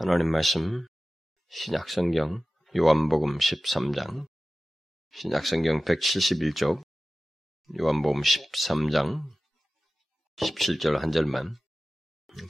하나님 말씀 신약성경 요한복음 13장 신약성경 171쪽 요한복음 13장 17절 한 절만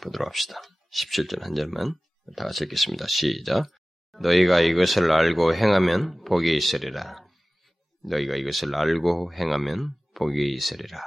보도록 합시다. 17절 한 절만 다 같이 읽겠습니다. 시작. 너희가 이것을 알고 행하면 복이 있으리라. 너희가 이것을 알고 행하면 복이 있으리라.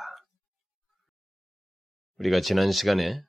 우리가 지난 시간에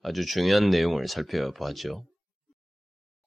아주 중요한 내용을 살펴보았죠.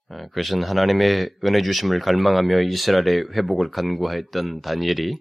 아, 그것은 하나님의 은혜 주심을 갈망하며 이스라엘의 회복을 간구하였던 다니엘이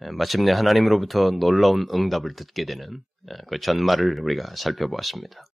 아, 마침내 하나님으로부터 놀라운 응답을 듣게 되는 아, 그 전말을 우리가 살펴보았습니다.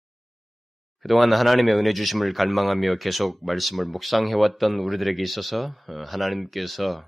그동안 하나님의 은혜 주심을 갈망하며 계속 말씀을 묵상해왔던 우리들에게 있어서 어, 하나님께서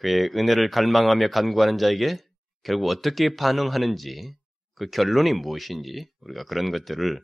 그의 은혜를 갈망하며 간구하는 자에게 결국 어떻게 반응하는지 그 결론이 무엇인지 우리가 그런 것들을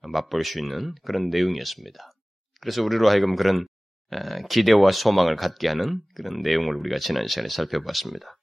맛볼 수 있는 그런 내용이었습니다. 그래서 우리로 하여금 그런 기대와 소망을 갖게 하는 그런 내용을 우리가 지난 시간에 살펴봤습니다.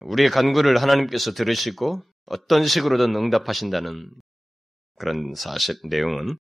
우리의 간구를 하나님께서 들으시고 어떤 식으로든 응답하신다는 그런 사실 내용은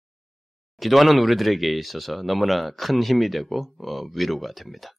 기도하는 우리들에게 있어서 너무나 큰 힘이 되고 어, 위로가 됩니다.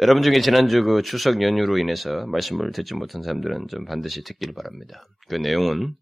여러분 중에 지난주 그 추석 연휴로 인해서 말씀을 듣지 못한 사람들은 좀 반드시 듣기를 바랍니다. 그 내용은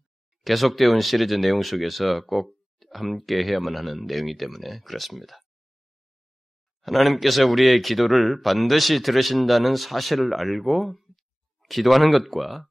계속되어 온 시리즈 내용 속에서 꼭 함께 해야만 하는 내용이기 때문에 그렇습니다. 하나님께서 우리의 기도를 반드시 들으신다는 사실을 알고 기도하는 것과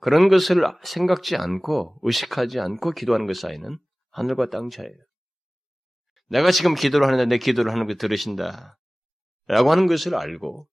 그런 것을 생각지 않고 의식하지 않고 기도하는 것 사이는 하늘과 땅 차이예요. 내가 지금 기도를 하는데 내 기도를 하는 거 들으신다. 라고 하는 것을 알고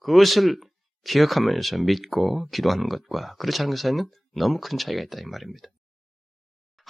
그것을 기억하면서 믿고 기도하는 것과 그렇지 않은 것 사이는 너무 큰 차이가 있다 이 말입니다.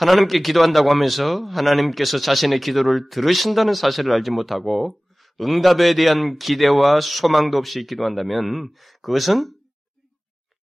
하나님께 기도한다고 하면서 하나님께서 자신의 기도를 들으신다는 사실을 알지 못하고 응답에 대한 기대와 소망도 없이 기도한다면 그것은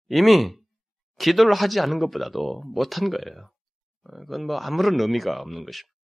이미 기도를 하지 않은 것보다도 못한 거예요. 그건 뭐 아무런 의미가 없는 것입니다.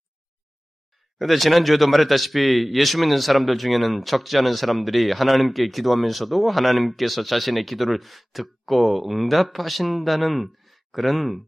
그런데 지난주에도 말했다시피 예수 믿는 사람들 중에는 적지 않은 사람들이 하나님께 기도하면서도 하나님께서 자신의 기도를 듣고 응답하신다는 그런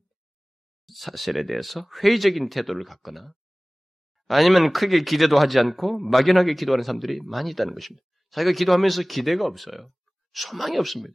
사실에 대해서 회의적인 태도를 갖거나 아니면 크게 기대도 하지 않고 막연하게 기도하는 사람들이 많이 있다는 것입니다. 자기가 기도하면서 기대가 없어요. 소망이 없습니다.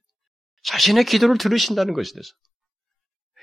자신의 기도를 들으신다는 것에 대해서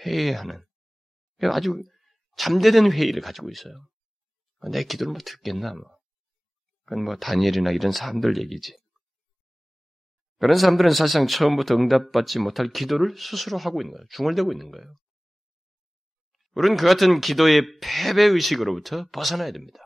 회의하는 아주 잠대된 회의를 가지고 있어요. 내 기도를 뭐 듣겠나 뭐. 그건 뭐 다니엘이나 이런 사람들 얘기지. 그런 사람들은 사실상 처음부터 응답받지 못할 기도를 스스로 하고 있는 거예요. 중얼대고 있는 거예요. 우리는 그 같은 기도의 패배 의식으로부터 벗어나야 됩니다.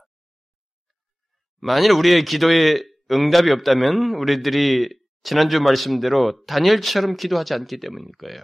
만일 우리의 기도에 응답이 없다면 우리들이 지난주 말씀대로 다니엘처럼 기도하지 않기 때문일 거예요.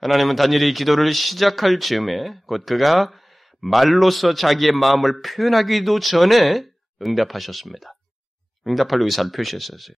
하나님은 다니엘이 기도를 시작할 즈음에 곧 그가 말로서 자기의 마음을 표현하기도 전에 응답하셨습니다. 응답할 의사를 표시했었어요.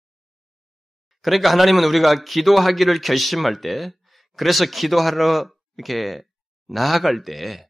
그러니까 하나님은 우리가 기도하기를 결심할 때, 그래서 기도하러 이렇게 나아갈 때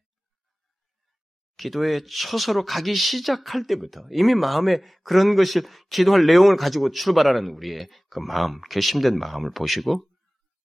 기도의 처소로 가기 시작할 때부터 이미 마음에 그런 것을 기도할 내용을 가지고 출발하는 우리의 그 마음, 결심된 마음을 보시고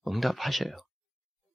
응답하셔요.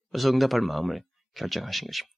그래서 응답할 마음을 결정하신 것입니다.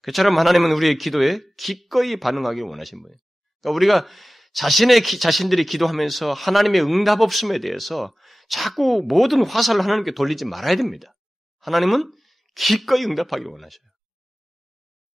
그처럼 하나님은 우리의 기도에 기꺼이 반응하기를 원하신 분이에요. 그러니까 우리가 자신의 기, 자신들이 기도하면서 하나님의 응답 없음에 대해서 자꾸 모든 화살을 하나님께 돌리지 말아야 됩니다. 하나님은 기꺼이 응답하기를 원하셔요.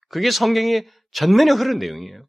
그게 성경의 전면에 흐른 내용이에요.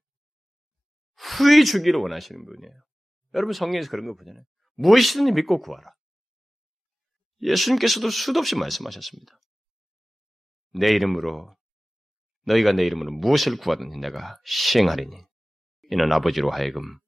후회 주기를 원하시는 분이에요. 여러분 성경에서 그런 거 보잖아요. 무엇이든지 믿고 구하라. 예수님께서도 수도 없이 말씀하셨습니다. 내 이름으로 너희가 내 이름으로 무엇을 구하든지 내가 시행하리니 이는 아버지로 하여금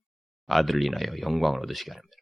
아들을 인하여 영광을 얻으시게 하랍니다.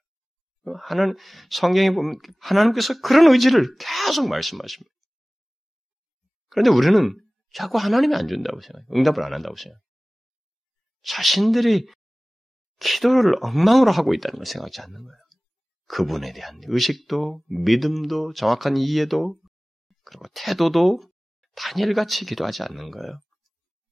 하나님 성경에 보면 하나님께서 그런 의지를 계속 말씀하십니다. 그런데 우리는 자꾸 하나님이 안 준다고 생각해요. 응답을 안 한다고 생각해요. 자신들이 기도를 엉망으로 하고 있다는 걸 생각하지 않는 거예요. 그분에 대한 의식도, 믿음도, 정확한 이해도, 그리고 태도도 다니엘같이 기도하지 않는 거예요.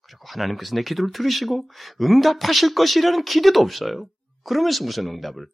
그리고 하나님께서 내 기도를 들으시고 응답하실 것이라는 기대도 없어요. 그러면서 무슨 응답을?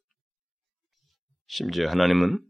심지어 하나님은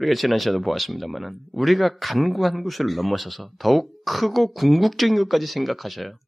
우리가 지난 시간에도 보았습니다만은 우리가 간구한 곳을 넘어서서 더욱 크고 궁극적인 것까지 생각하셔요.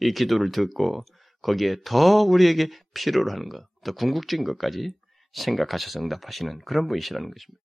이 기도를 듣고 거기에 더 우리에게 필요로 하는 것, 더 궁극적인 것까지 생각하셔서 응답하시는 그런 분이시라는 것입니다.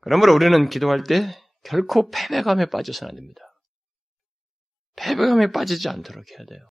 그러므로 우리는 기도할 때 결코 패배감에 빠져서는 안 됩니다. 패배감에 빠지지 않도록 해야 돼요.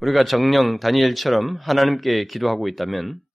우리가 정령 다니엘처럼 하나님께 기도하고 있다면 어,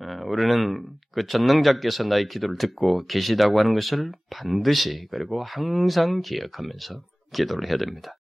우리는 그 전능자께서 나의 기도를 듣고 계시다고 하는 것을 반드시 그리고 항상 기억하면서 기도를 해야 됩니다.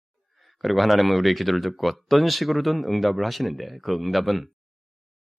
그리고 하나님은 우리의 기도를 듣고 어떤 식으로든 응답을 하시는데 그 응답은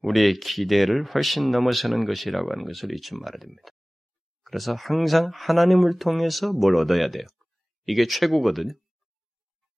우리의 기대를 훨씬 넘어서는 것이라고 하는 것을 잊지 말아야 됩니다. 그래서 항상 하나님을 통해서 뭘 얻어야 돼요. 이게 최고거든요.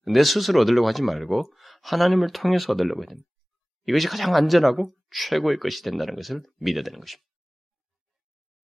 내 스스로 얻으려고 하지 말고 하나님을 통해서 얻으려고 해야 됩니다. 이것이 가장 안전하고 최고의 것이 된다는 것을 믿어야 되는 것입니다.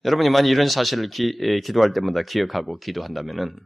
여러분이 만약 이런 사실을 기, 도할 때마다 기억하고 기도한다면은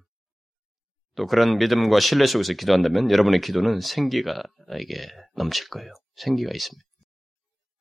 또 그런 믿음과 신뢰 속에서 기도한다면 여러분의 기도는 생기가 이게 넘칠 거예요. 생기가 있습니다.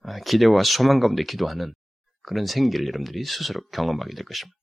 아, 기대와 소망 가운데 기도하는 그런 생기를 여러분들이 스스로 경험하게 될 것입니다.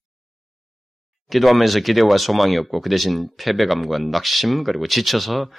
기도하면서 기대와 소망이 없고 그 대신 패배감과 낙심 그리고 지쳐서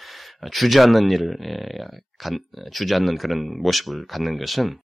주저앉는 일을 예, 주저앉는 그런 모습을 갖는 것은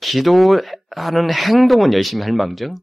기도하는 행동은 열심히 할 망정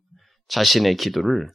자신의 기도를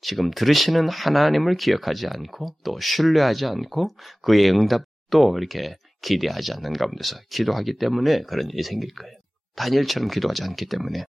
지금 들으시는 하나님을 기억하지 않고 또 신뢰하지 않고 그의 응답도 이렇게 기대하지 않는 가운데서 기도하기 때문에 그런 일이 생길 거예요. 다니엘처럼 기도하지 않기 때문에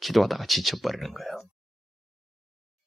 기도하다가 지쳐버리는 거예요.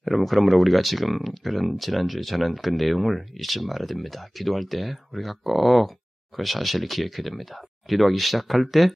여러분, 그러므로 우리가 지금 그런 지난주에 전한 그 내용을 잊지 말아야 됩니다. 기도할 때 우리가 꼭 그 사실을 기억해야 됩니다. 기도하기 시작할 때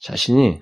자신이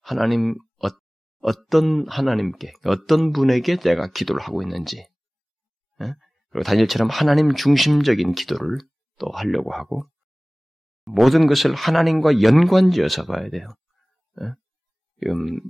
하나님, 어, 떤 하나님께, 어떤 분에게 내가 기도를 하고 있는지, 예? 그리고 다니엘처럼 하나님 중심적인 기도를 또 하려고 하고, 모든 것을 하나님과 연관지어서 봐야 돼요. 예? 지금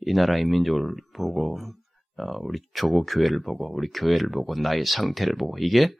이 나라의 민족을 보고 어, 우리 조국 교회를 보고 우리 교회를 보고 나의 상태를 보고 이게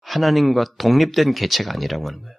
하나님과 독립된 개체가 아니라고 하는 거예요.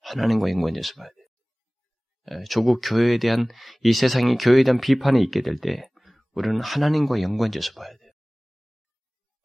하나님과 연관해서 봐야 돼요. 조국 교회에 대한 이 세상이 교회에 대한 비판이 있게 될 때 우리는 하나님과 연관해서 봐야 돼요.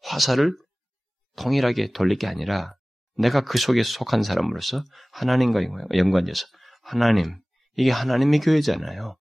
화살을 동일하게 돌릴 게 아니라 내가 그 속에 속한 사람으로서 하나님과 연관돼서 하나님 이게 하나님의 교회잖아요.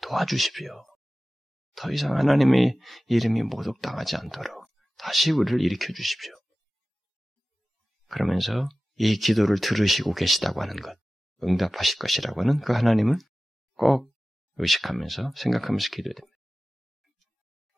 도와주십시오. 더 이상 하나님의 이름이 모독당하지 않도록 다시 우리를 일으켜 주십시오. 그러면서 이 기도를 들으시고 계시다고 하는 것, 응답하실 것이라고 하는 그 하나님을 꼭 의식하면서 생각하면서 기도해야 됩니다.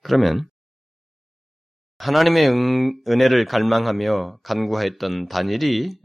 그러면 하나님의 은, 혜를 갈망하며 간구했던 다니엘이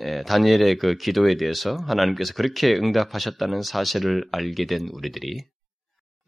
예, 다니엘의 그 기도에 대해서 하나님께서 그렇게 응답하셨다는 사실을 알게 된 우리들이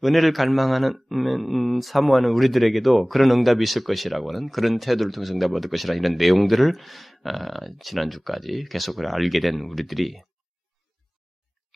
은혜를 갈망하는 음, 사모하는 우리들에게도 그런 응답이 있을 것이라고 하는 그런 태도를 통해서 응답을 얻을 것이라 이런 내용들을 아, 지난주까지 계속 알게 된 우리들이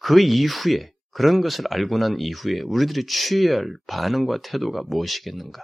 그 이후에 그런 것을 알고 난 이후에 우리들이 취해야 할 반응과 태도가 무엇이겠는가?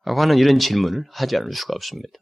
하고 하는 이런 질문을 하지 않을 수가 없습니다.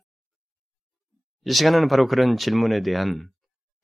이 시간에는 바로 그런 질문에 대한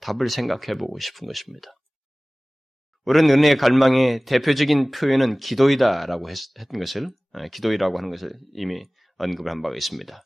답을 생각해 보고 싶은 것입니다. 우리는 은혜의 갈망의 대표적인 표현은 기도이다라고 했, 던 것을 어, 기도이라고 하는 것을 이미 언급을 한 바가 있습니다.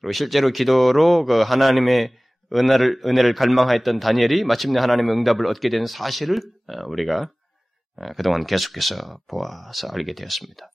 그리고 실제로 기도로 그 하나님의 은혜를 은혜를 갈망하였던 다니엘이 마침내 하나님의 응답을 얻게 된 사실을 어, 우리가 어, 그동안 계속해서 보아서 알게 되었습니다.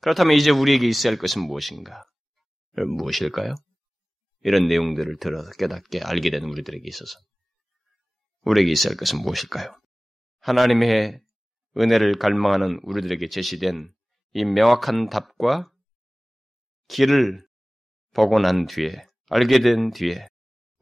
그렇다면 이제 우리에게 있어야 할 것은 무엇인가? 무엇일까요? 이런 내용들을 들어서 깨닫게 알게 되는 우리들에게 있어서 우리에게 있어야 할 것은 무엇일까요? 하나님의 은혜를 갈망하는 우리들에게 제시된 이 명확한 답과 길을 보고 난 뒤에, 알게 된 뒤에,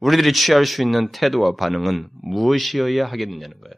우리들이 취할 수 있는 태도와 반응은 무엇이어야 하겠느냐는 거예요.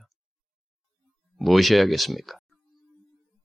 무엇이어야겠습니까?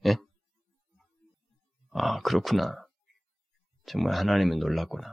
예? 아, 그렇구나. 정말 하나님은 놀랐구나.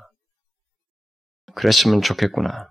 그랬으면 좋겠구나.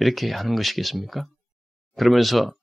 이렇게 하는 것이겠습니까? 그러면서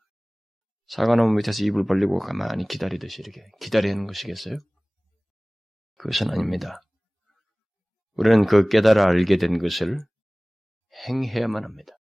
사과나무 밑에서 입을 벌리고 가만히 기다리듯이 이렇게 기다리는 것이겠어요? 그것은 아닙니다. 우리는 그 깨달아 알게 된 것을 행해야만 합니다.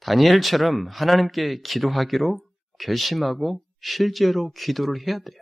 다니엘처럼 하나님께 기도하기로 결심하고 실제로 기도를 해야 돼요.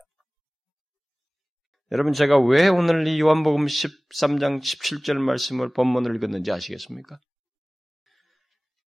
여러분 제가 왜 오늘 이 요한복음 13장 17절 말씀을 본문을 읽었는지 아시겠습니까?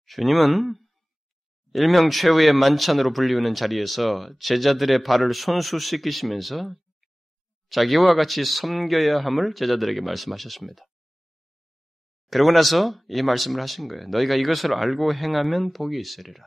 주님은 일명 최후의 만찬으로 불리우는 자리에서 제자들의 발을 손수 씻기시면서 자기와 같이 섬겨야 함을 제자들에게 말씀하셨습니다. 그러고 나서 이 말씀을 하신 거예요. 너희가 이것을 알고 행하면 복이 있으리라.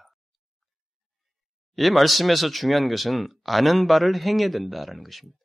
이 말씀에서 중요한 것은 아는 바를 행해야 된다라는 것입니다.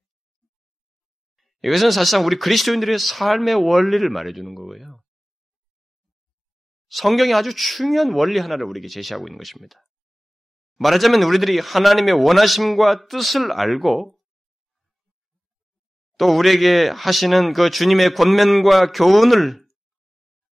이것은 사실상 우리 그리스도인들의 삶의 원리를 말해주는 거예요. 성경이 아주 중요한 원리 하나를 우리에게 제시하고 있는 것입니다. 말하자면 우리들이 하나님의 원하심과 뜻을 알고 또 우리에게 하시는 그 주님의 권면과 교훈을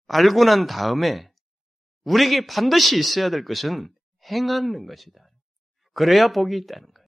알고 난 다음에 우리에게 반드시 있어야 될 것은 행하는 것이다. 그래야 복이 있다는 거예요.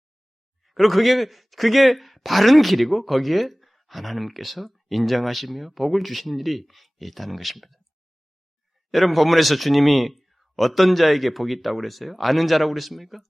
그리고 그게, 그게 바른 길이고 거기에 하나님께서 인정하시며 복을 주시는 일이 있다는 것입니다. 여러분, 본문에서 주님이 어떤 자에게 복이 있다고 그랬어요? 아는 자라고 그랬습니까?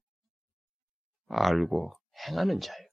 알고 행하는 자예요.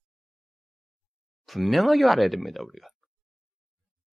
분명하게 알아야 됩니다, 우리가.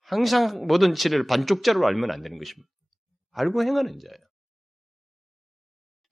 항상 모든 지를 반쪽짜리로 알면 안 되는 것입니다. 알고 행하는 자예요.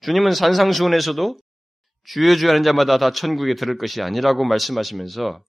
주님은 산상수훈에서도 주여 주여 하는 자마다 다 천국에 들을 것이 아니라고 말씀하시면서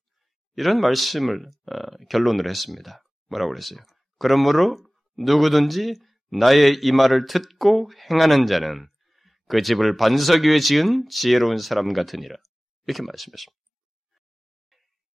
이런 말씀을 어, 결론으로 했습니다. 뭐라고 그랬어요? 그러므로 누구든지 나의 이 말을 듣고 행하는 자는 그 집을 반석 위에 지은 지혜로운 사람 같으니라. 이렇게 말씀했습니다.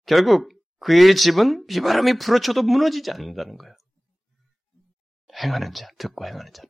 결국 그의 집은 비바람이 불어쳐도 무너지지 않는다는 거예요. 행하는 자, 듣고 행하는 자.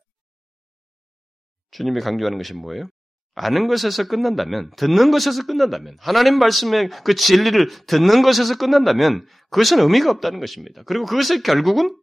주님이 강조하는 것이 뭐예요? 아는 것에서 끝난다면, 듣는 것에서 끝난다면, 하나님 말씀의 그 진리를 듣는 것에서 끝난다면, 그것은 의미가 없다는 것입니다. 그리고 그것의 결국은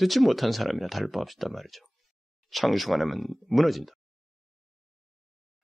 듣지 못한 사람이나 다를 바 없다 말이죠. 창중 하나면 무너진다.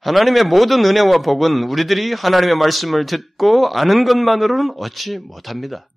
하나님의 모든 은혜와 복은 우리들이 하나님의 말씀을 듣고 아는 것만으로는 얻지 못합니다.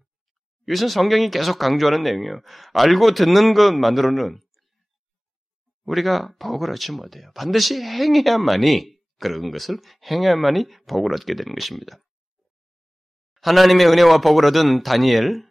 이것은 성경이 계속 강조하는 내용이에요. 알고 듣는 것만으로는 우리가 복을 얻지 못해요. 반드시 행해야만이 그런 것을 행해야만이 복을 얻게 되는 것입니다. 하나님의 은혜와 복을 얻은 다니엘,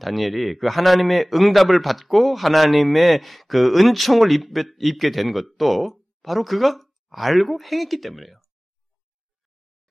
다니엘이 그 하나님의 응답을 받고 하나님의 그 은총을 입게 된 것도 바로 그가 알고 행했기 때문에요.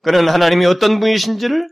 그는 하나님이 어떤 분이신지를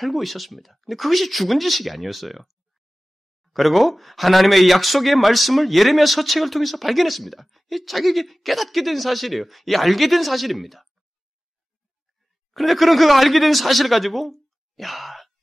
알고 있었습니다. 근데 그것이 죽은 지식이 아니었어요. 그리고 하나님의 약속의 말씀을 예레미야 서책을 통해서 발견했습니다. 자기에게 깨닫게 된 사실이에요. 이 알게 된 사실입니다. 그런데 그런 그 알게 된 사실을 가지고 야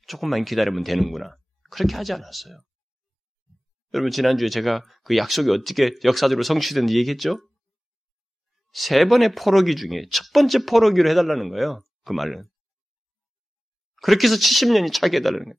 조금만 기다리면 되는구나 그렇게 하지 않았어요. 여러분 지난주에 제가 그 약속이 어떻게 역사적으로 성취된지 얘기했죠? 세 번의 포로기 중에 첫 번째 포로기로 해달라는 거예요. 그 말은. 그렇게 해서 70년이 차게 해달라는 거예요.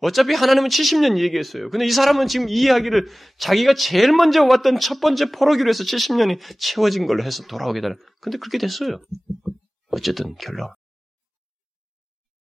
어차피 하나님은 70년 얘기했어요. 근데 이 사람은 지금 이 이야기를 자기가 제일 먼저 왔던 첫 번째 포로기로 해서 70년이 채워진 걸로 해서 돌아오게 되는. 근데 그렇게 됐어요. 어쨌든 결론.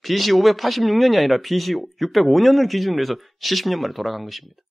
BC 586년이 아니라 BC 605년을 기준으로 해서 70년 만에 돌아간 것입니다.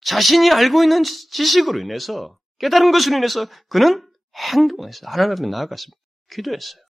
자신이 알고 있는 지식으로 인해서 깨달은 것으로 인해서 그는 행동했어요. 하나님 앞에 나아갔습니다. 기도했어요.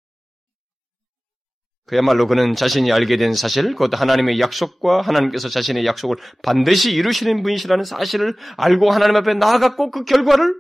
그야말로 그는 자신이 알게 된 사실, 곧 하나님의 약속과 하나님께서 자신의 약속을 반드시 이루시는 분이시라는 사실을 알고 하나님 앞에 나아갔고 그 결과를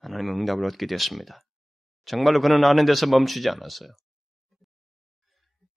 하나님의 응답을 얻게 되었습니다. 정말로 그는 아는 데서 멈추지 않았어요.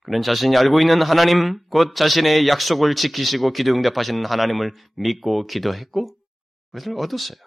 그는 자신이 알고 있는 하나님, 곧 자신의 약속을 지키시고 기도 응답하시는 하나님을 믿고 기도했고, 그것을 얻었어요.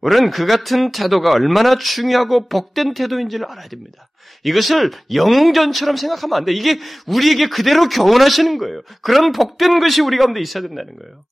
우리는 그 같은 태도가 얼마나 중요하고 복된 태도인지를 알아야 됩니다. 이것을 영웅전처럼 생각하면 안 돼. 이게 우리에게 그대로 교훈하시는 거예요. 그런 복된 것이 우리 가운데 있어야 된다는 거예요.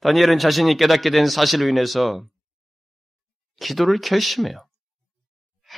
다니엘은 자신이 깨닫게 된 사실로 인해서 기도를 결심해요.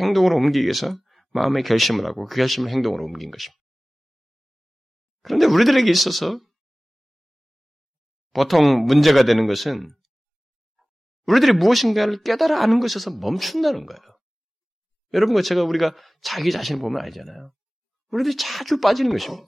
행동으로 옮기기 위해서 마음의 결심을 하고 그 결심을 행동으로 옮긴 것입니다. 그런데 우리들에게 있어서 보통 문제가 되는 것은 우리들이 무엇인가를 깨달아 아는 것에서 멈춘다는 거예요. 여러분과 제가 우리가 자기 자신을 보면 알잖아요. 우리들이 자주 빠지는 것입니다.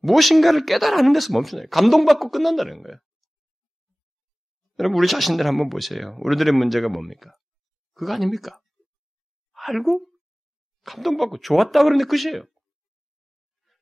무엇인가를 깨달아 아는 데서 멈춘다. 감동받고 끝난다는 거예요. 여러분, 우리 자신들 한번 보세요. 우리들의 문제가 뭡니까? 그거 아닙니까? 알고, 감동받고 좋았다 그러는데 끝이에요.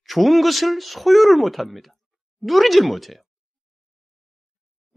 좋은 것을 소유를 못 합니다. 누리질 못해요.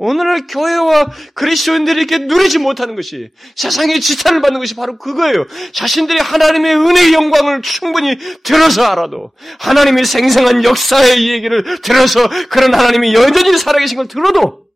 오늘날 교회와 그리스도인들이 이렇게 누리지 못하는 것이 세상의 지탄을 받는 것이 바로 그거예요. 자신들이 하나님의 은혜의 영광을 충분히 들어서 알아도 하나님의 생생한 역사의 얘기를 들어서 그런 하나님이 여전히 살아계신 걸 들어도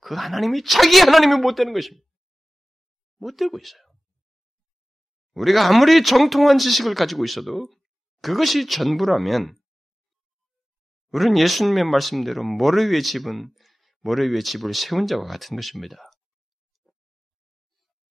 그 하나님이 자기 하나님이 못 되는 것입니다. 못 되고 있어요. 우리가 아무리 정통한 지식을 가지고 있어도 그것이 전부라면 우리는 예수님의 말씀대로 모래 위의 집은 모래 위에 집을 세운 자와 같은 것입니다.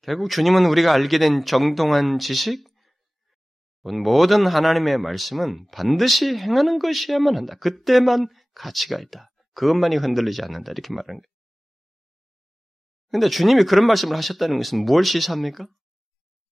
결국 주님은 우리가 알게 된 정통한 지식, 모든 하나님의 말씀은 반드시 행하는 것이야만 한다. 그때만 가치가 있다. 그것만이 흔들리지 않는다. 이렇게 말하는 거예요. 근데 주님이 그런 말씀을 하셨다는 것은 뭘 시사합니까?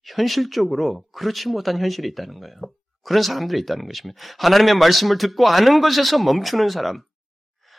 현실적으로 그렇지 못한 현실이 있다는 거예요. 그런 사람들이 있다는 것입니다. 하나님의 말씀을 듣고 아는 것에서 멈추는 사람,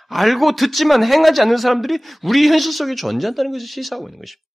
알고 듣지만 행하지 않는 사람들이 우리 현실 속에 존재한다는 것을 시사하고 있는 것입니다.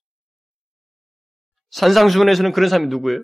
산상수훈에서는 그런 사람이 누구예요?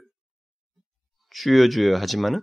주여 주여 하지만은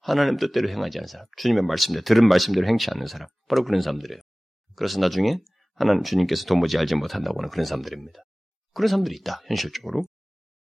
하나님 뜻대로 행하지 않는 사람, 주님의 말씀대로 들은 말씀대로 행치 않는 사람, 바로 그런 사람들이에요. 그래서 나중에 하나님 주님께서 도무지 알지 못한다고 하는 그런 사람들입니다. 그런 사람들이 있다 현실적으로.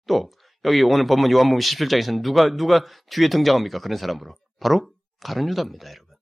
또 여기 오늘 본문 요한복음 17장에서는 누가 누가 뒤에 등장합니까? 그런 사람으로 바로 가룟 유다입니다, 여러분.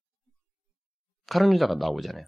가론 유다가 나오잖아요.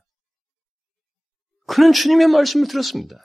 그는 주님의 말씀을 들었습니다.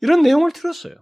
이런 내용을 들었어요.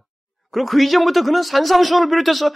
그리고 그 이전부터 그는 산상수훈을 비롯해서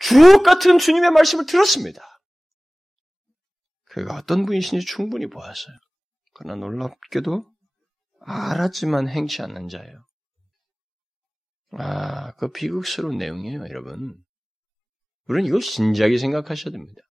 주옥 같은 주님의 말씀을 들었습니다. 그가 어떤 분이신지 충분히 보았어요. 그러나 놀랍게도 알았지만 행치 않는 자예요. 아, 그 비극스러운 내용이에요, 여러분. 우리는 이걸 진지하게 생각하셔야 됩니다.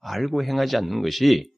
알고 행하지 않는 것이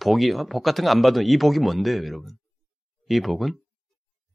복이, 복 같은 거 안 받은 이 복이 뭔데요, 여러분? 이 복은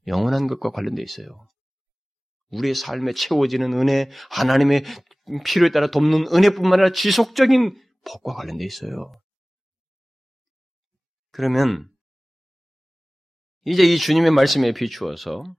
영원한 것과 관련되어 있어요. 우리의 삶에 채워지는 은혜, 하나님의 필요에 따라 돕는 은혜뿐만 아니라 지속적인 복과 관련되어 있어요. 그러면 이제 이 주님의 말씀에 비추어서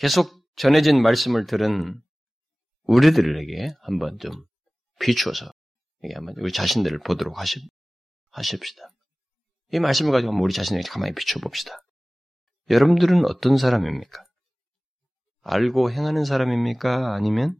계속 전해진 말씀을 들은 우리들에게 한번 좀 비추어서 한번 우리 자신들을 보도록 하십, 하십시다. 이 말씀을 가지고 우리 자신에게 가만히 비춰봅시다. 여러분들은 어떤 사람입니까? 알고 행하는 사람입니까? 아니면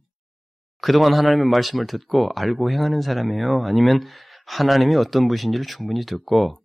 그동안 하나님의 말씀을 듣고 알고 행하는 사람이에요? 아니면 하나님이 어떤 분이신지를 충분히 듣고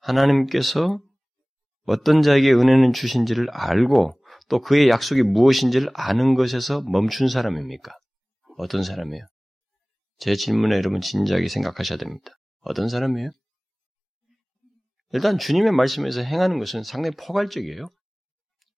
하나님께서 어떤 자에게 은혜는 주신지를 알고 또 그의 약속이 무엇인지를 아는 것에서 멈춘 사람입니까? 어떤 사람이에요? 제 질문에 여러분 진지하게 생각하셔야 됩니다. 어떤 사람이에요? 일단 주님의 말씀에서 행하는 것은 상당히 포괄적이에요.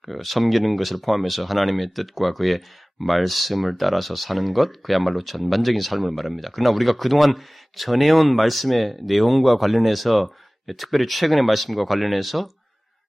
그 섬기는 것을 포함해서 하나님의 뜻과 그의 말씀을 따라서 사는 것, 그야말로 전반적인 삶을 말합니다. 그러나 우리가 그동안 전해온 말씀의 내용과 관련해서, 특별히 최근의 말씀과 관련해서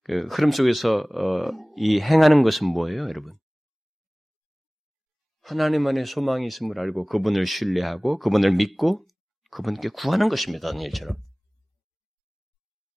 그 흐름 속에서 어, 이 행하는 것은 뭐예요, 여러분? 하나님 안에 소망이 있음을 알고 그분을 신뢰하고 그분을 믿고 그분께 구하는 것입니다. 다니엘처럼.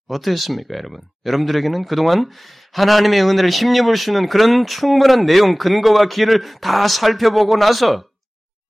어떠했습니까, 여러분? 여러분들에게는 그동안 하나님의 은혜를 힘입을 수 있는 그런 충분한 내용, 근거와 길을 다 살펴보고 나서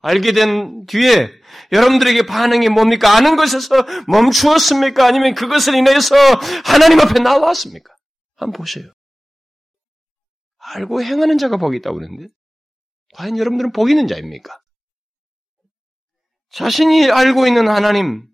알게 된 뒤에 여러분들에게 반응이 뭡니까? 아는 것에서 멈추었습니까? 아니면 그것을 인해서 하나님 앞에 나왔습니까? 한번 보세요. 알고 행하는 자가 복이 있다고 그러는데, 과연 여러분들은 복 있는 자입니까? 자신이 알고 있는 하나님,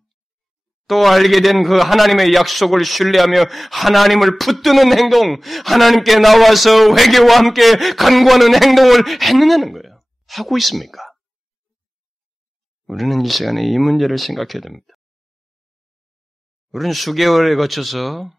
또 알게 된 그 하나님의 약속을 신뢰하며 하나님을 붙드는 행동, 하나님께 나와서 회개와 함께 간구하는 행동을 했느냐는 거예요. 하고 있습니까? 우리는 이 시간에 이 문제를 생각해야 됩니다. 우리는 수개월에 거쳐서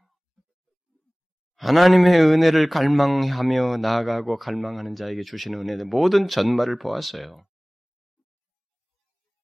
하나님의 은혜를 갈망하며 나아가고 갈망하는 자에게 주시는 은혜의 모든 전말을 보았어요.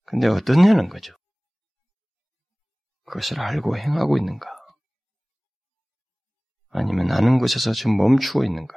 근데 어떻냐는 거죠. 그것을 알고 행하고 있는가? 아니면 아는 것에서 지금 멈추어 있는가?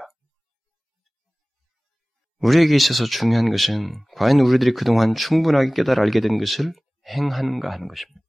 우리에게 있어서 중요한 것은 과연 우리들이 그동안 충분하게 깨달아 알게 된 것을 행하는가 하는 것입니다.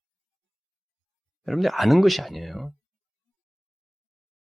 여러분들 아는 것이 아니에요.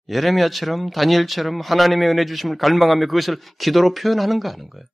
예레미야처럼 다니엘처럼 하나님의 은혜 주심을 갈망하며 그것을 기도로 표현하는가 하는 거예요.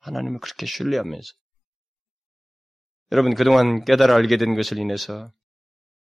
하나님을 그렇게 신뢰하면서. 여러분 그동안 깨달아 알게 된 것을 인해서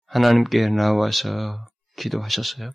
하나님께 나와서 기도하셨어요?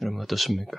여러분 어떻습니까?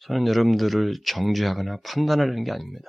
저는 여러분들을 정죄하거나 판단하려는 게 아닙니다.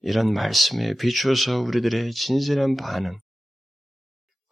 이런 말씀에 비추어서 우리들의 진실한 반응,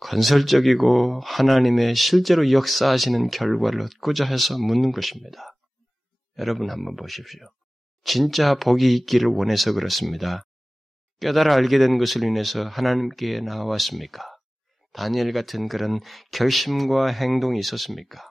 건설적이고 하나님의 실제로 역사하시는 결과를 얻고자 해서 묻는 것입니다. 여러분 한번 보십시오. 진짜 복이 있기를 원해서 그렇습니다. 깨달아 알게 된 것을 인해서 하나님께 나왔습니까? 다니엘 같은 그런 결심과 행동이 있었습니까?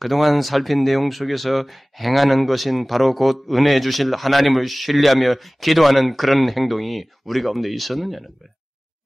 그동안 살핀 내용 속에서 행하는 것인 바로 곧 은혜 주실 하나님을 신뢰하며 기도하는 그런 행동이 우리가 없는데 있었느냐는 거예요.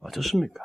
어떻습니까?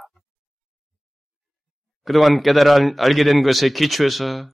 그동안 깨달아 알게 된 것에 기초해서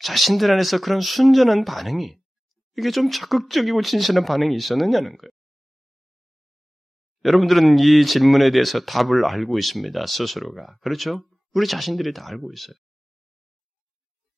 자신들 안에서 그런 순전한 반응이 이게 좀 적극적이고 진실한 반응이 있었느냐는 거예요. 여러분들은 이 질문에 대해서 답을 알고 있습니다. 스스로가. 그렇죠? 우리 자신들이 다 알고 있어요.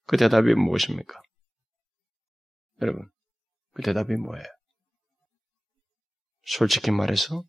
그 대답이 무엇입니까? 여러분, 그 대답이 뭐예요? 솔직히 말해서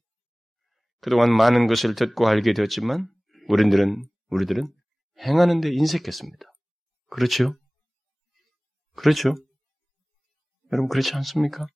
그동안 많은 것을 듣고 알게 되었지만 우리들은 우리들은 행하는 데 인색했습니다. 그렇죠? 그렇죠? 여러분 그렇지 않습니까?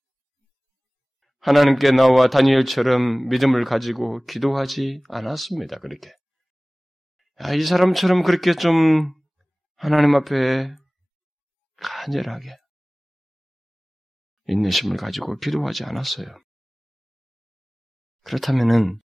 하나님께 나와 다니엘처럼 믿음을 가지고 기도하지 않았습니다. 그렇게. 야, 이 사람처럼 그렇게 좀 하나님 앞에 간절하게 인내심을 가지고 기도하지 않았어요. 그렇다면은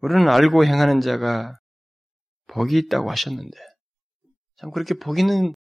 우리는 알고 행하는 자가 복이 있다고 하셨는데 참 그렇게 복 있는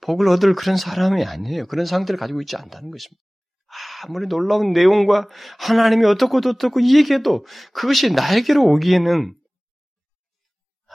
복을 얻을 그런 사람이 아니에요. 그런 상태를 가지고 있지 않다는 것입니다. 아무리 놀라운 내용과 하나님이 어떻고 어떻고 얘기해도 그것이 나에게로 오기에는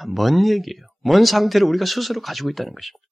먼 얘기예요. 먼 상태를 우리가 스스로 가지고 있다는 것입니다.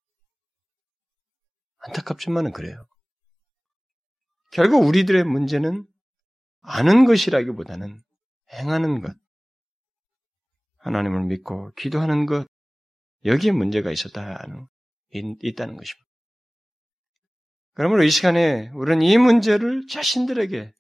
안타깝지만은 그래요. 결국 우리들의 문제는 아는 것이라기보다는 행하는 것, 하나님을 믿고 기도하는 것, 여기에 문제가 있었다는, 있다는 것입니다. 그러므로 이 시간에 우리는 이 문제를 자신들에게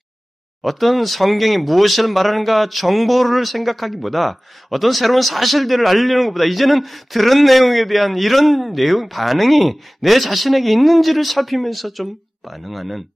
어떤 성경이 무엇을 말하는가 정보를 생각하기보다 어떤 새로운 사실들을 알리는 것보다 이제는 들은 내용에 대한 이런 내용 반응이 내 자신에게 있는지를 살피면서 좀 반응하는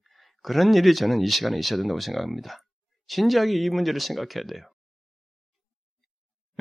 그런 일이 저는 이 시간에 있어야 된다고 생각합니다. 진지하게 이 문제를 생각해야 돼요.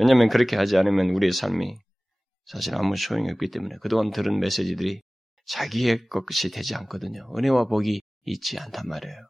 왜냐하면 그렇게 하지 않으면 우리의 삶이 사실 아무 소용이 없기 때문에 그동안 들은 메시지들이 자기의 것이 되지 않거든요. 은혜와 복이 있지 않단 말이에요.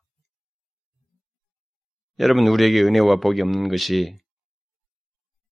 여러분, 우리에게 은혜와 복이 없는 것이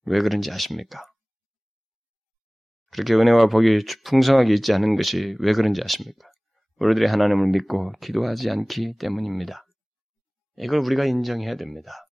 왜 그런지 아십니까? 그렇게 은혜와 복이 풍성하게 있지 않은 것이 왜 그런지 아십니까? 우리들이 하나님을 믿고 기도하지 않기 때문입니다. 이걸 우리가 인정해야 됩니다.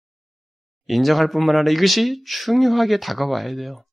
인정할 뿐만 아니라 이것이 중요하게 다가와야 돼요.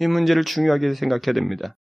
이 문제를 중요하게 생각해야 됩니다.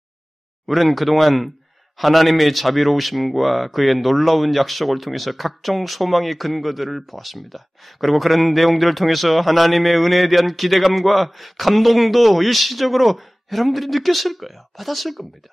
우리는 그동안 하나님의 자비로우심과 그의 놀라운 약속을 통해서 각종 소망의 근거들을 보았습니다. 그리고 그런 내용들을 통해서 하나님의 은혜에 대한 기대감과 감동도 일시적으로 여러분들이 느꼈을 거예요. 받았을 겁니다.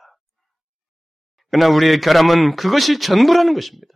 그러나 우리의 결함은 그것이 전부라는 것입니다.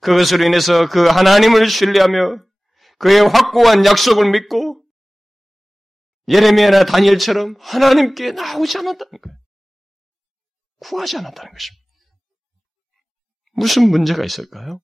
그것으로 인해서 그 하나님을 신뢰하며 그의 확고한 약속을 믿고 예레미야나 다니엘처럼 하나님께 나오지 않았다는 거예요. 구하지 않았다는 것입니다. 무슨 문제가 있을까요?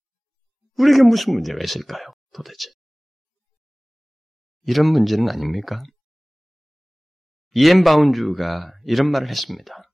우리에게 무슨 문제가 있을까요? 도대체. 이런 문제는 아닙니까? 이엔 바운주가 이런 말을 했습니다.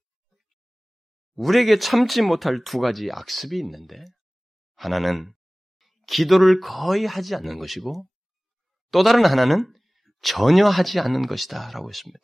우리에게 참지 못할 두 가지 악습이 있는데, 하나는 기도를 거의 하지 않는 것이고, 또 다른 하나는 전혀 하지 않는 것이다. 라고 했습니다.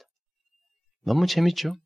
너무 재밌죠?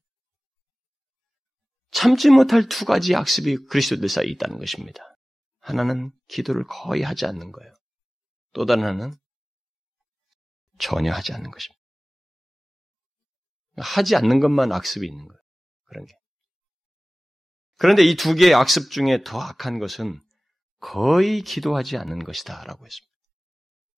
참지 못할 두 가지 악습이 그리스도들 사이에 있다는 것입니다. 하나는 기도를 거의 하지 않는 거예요. 또 다른 하나는 전혀 하지 않는 것입니다. 하지 않는 것만 악습이 있는 거예요. 그런 게. 그런데 이 두 개의 악습 중에 더 악한 것은 거의 기도하지 않는 것이다. 라고 했습니다.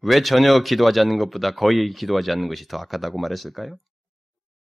왜 전혀 기도하지 않는 것보다 거의 기도하지 않는 것이 더 악하다고 말했을까요?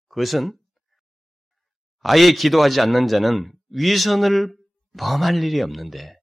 그것은 아예 기도하지 않는 자는 위선을 범할 일이 없는데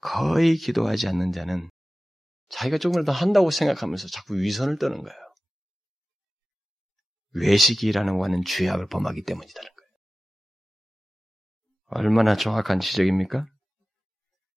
거의 기도하지 않는 자는 자기가 조금이라도 한다고 생각하면서 자꾸 위선을 떠는 거예요. 외식이라는 와는 죄악을 범하기 때문이라는 거예요. 얼마나 정확한 지적입니까?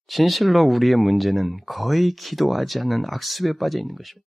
진실로 우리의 문제는 거의 기도하지 않는 악습에 빠져 있는 것입니다.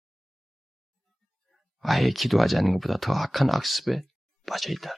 아예 기도하지 않는 것보다 더 악한 악습에 빠져 있다는.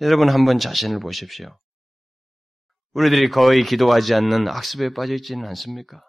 여러분 한번 자신을 보십시오. 우리들이 거의 기도하지 않는 악습에 빠져 있지는 않습니까?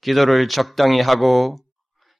기도를 적당히 하고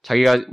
자기가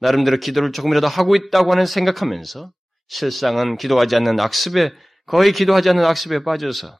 나름대로 기도를 조금이라도 하고 있다고 하는 생각하면서 실상은 기도하지 않는 악습에 거의 기도하지 않는 악습에 빠져서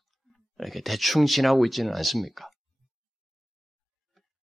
이렇게 대충 지나고 있지는 않습니까?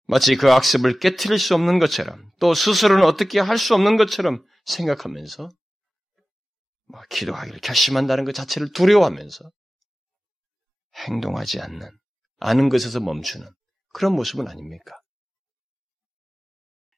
마치 그 악습을 깨뜨릴 수 없는 것처럼 또 스스로는 어떻게 할 수 없는 것처럼 생각하면서 기도하기를 결심한다는 것 자체를 두려워하면서 행동하지 않는 아는 것에서 멈추는 그런 모습은 아닙니까?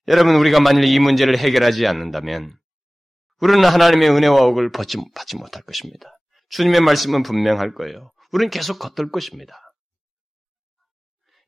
여러분 우리가 만일 이 문제를 해결하지 않는다면 우리는 하나님의 은혜와 옥을 받지, 받지 못할 것입니다. 주님의 말씀은 분명할 거예요. 우리는 계속 겉돌 것입니다.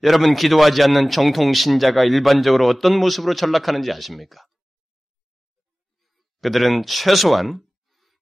여러분 기도하지 않는 정통 신자가 일반적으로 어떤 모습으로 전락하는지 아십니까? 그들은 최소한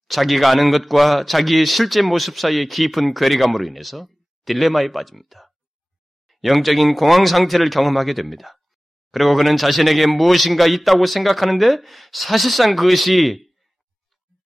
자기가 아는 것과 자기의 실제 모습 사이의 깊은 괴리감으로 인해서 딜레마에 빠집니다. 영적인 공황 상태를 경험하게 됩니다. 그리고 그는 자신에게 무엇인가 있다고 생각하는데 사실상 그것이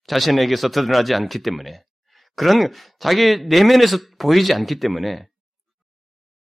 자신에게서 드러나지 않기 때문에 그런 자기 내면에서 보이지 않기 때문에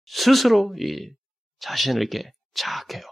스스로 이 자신을 이렇게 자학해요.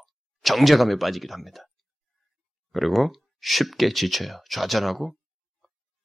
정제감에 빠지기도 합니다. 그리고 쉽게 지쳐요. 좌절하고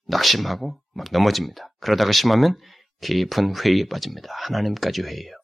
낙심하고 막 넘어집니다. 그러다가 심하면 깊은 회의에 빠집니다. 하나님까지 회의해요.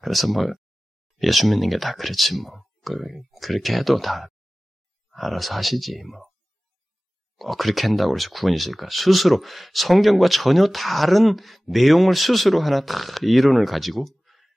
그래서 뭐 예수 믿는 게 다 그렇지 뭐 그, 그렇게 해도 다 알아서 하시지 뭐. 꼭 그렇게 한다고 해서 구원이 있을까? 스스로 성경과 전혀 다른 내용을 스스로 하나 다 이론을 가지고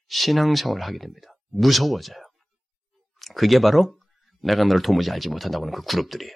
신앙생활을 하게 됩니다. 무서워져요. 그게 바로 내가 너를 도무지 알지 못한다고 하는 그 그룹들이에요.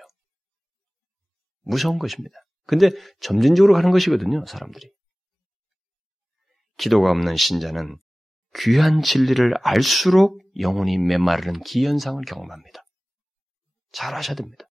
무서운 것입니다. 근데 점진적으로 가는 것이거든요, 사람들이. 기도가 없는 신자는 귀한 진리를 알수록 영혼이 메마르는 기현상을 경험합니다. 잘 하셔야 됩니다.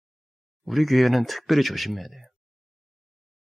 우리 교회는 특별히 조심해야 돼요.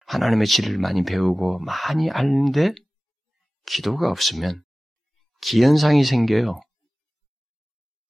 하나님의 진리를 많이 배우고 많이 알는데 기도가 없으면 기현상이 생겨요.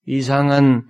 이상한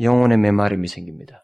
영혼의 메마름이 생깁니다.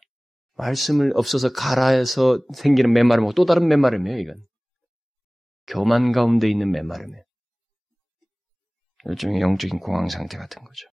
말씀을 없어서 가라해서 생기는 메마름하고 또 다른 메마름이에요, 이건. 교만 가운데 있는 메마름이에요. 일종의 영적인 공황 상태 같은 거죠.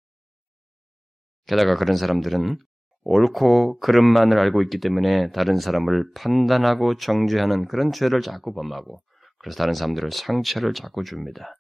게다가 그런 사람들은 옳고 그름만을 알고 있기 때문에 다른 사람을 판단하고 정죄하는 그런 죄를 자꾸 범하고 그래서 다른 사람들을 상처를 자꾸 줍니다.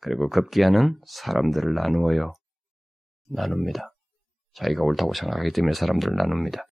그리고 급기야는 사람들을 나누어요. 나눕니다. 자기가 옳다고 생각하기 때문에 사람들을 나눕니다.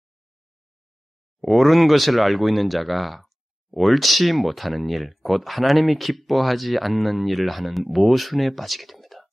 옳은 것을 알고 있는 자가 옳지 못하는 일, 곧 하나님이 기뻐하지 않는 일을 하는 모순에 빠지게 됩니다.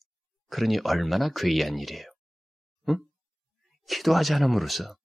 그러니 얼마나 괴이한 일이에요. 응? 기도하지 않음으로써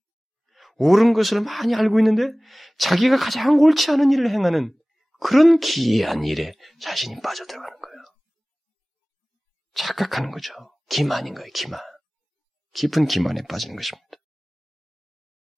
옳은 것을 많이 알고 있는데 자기가 가장 옳지 않은 일을 행하는 그런 기이한 일에 자신이 빠져들어가는 거예요. 착각하는 거죠. 기만인 거예요, 기만. 깊은 기만에 빠지는 것입니다.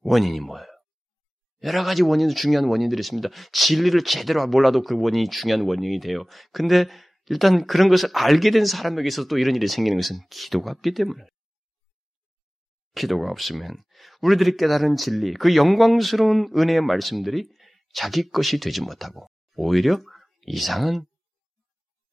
원인이 뭐예요? 여러 가지 원인, 중요한 원인들이 있습니다. 진리를 제대로 몰라도 그 원인이 중요한 원인이 돼요. 근데 일단 그런 것을 알게 된 사람에게서 또 이런 일이 생기는 것은 기도가 없기 때문에. 기도가 없으면 우리들이 깨달은 진리, 그 영광스러운 은혜의 말씀들이 자기 것이 되지 못하고 오히려 이상한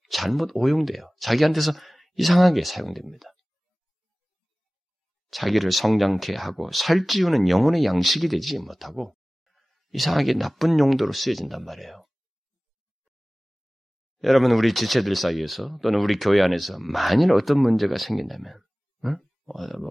잘못 오용돼요. 자기한테서 이상하게 사용됩니다. 자기를 성장케 하고 살찌우는 영혼의 양식이 되지 못하고 이상하게 나쁜 용도로 쓰여진단 말이에요. 여러분 우리 지체들 사이에서 또는 우리 교회 안에서 만일 어떤 문제가 생긴다면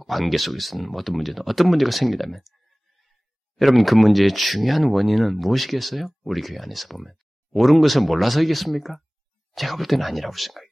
관계 속에서는 어떤 문제든 어떤 문제가 생긴다면 여러분 그 문제의 중요한 원인은 무엇이겠어요? 우리 교회 안에서 보면 옳은 것을 몰라서이겠습니까? 제가 볼 때는 아니라고 생각해요.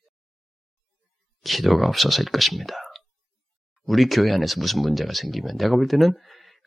기도가 없어서일 것입니다. 우리 교회 안에서 무슨 문제가 생기면 내가 볼 때는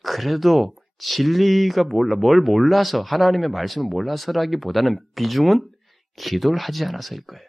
그래도 진리가 몰라, 뭘 몰라서, 하나님의 말씀을 몰라서라기보다는 비중은 기도를 하지 않아서일 거예요.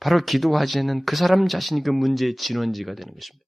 바로 기도하지 않는 그 사람 자신이 그 문제의 진원지가 되는 것입니다.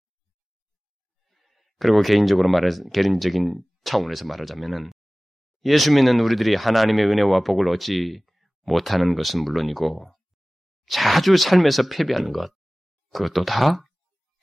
그리고 개인적으로 말해, 개인적인 차원에서 말하자면은, 예수 믿는 우리들이 하나님의 은혜와 복을 얻지 못하는 것은 물론이고, 자주 삶에서 패배하는 것, 그것도 다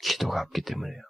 기도가 없기 때문에요.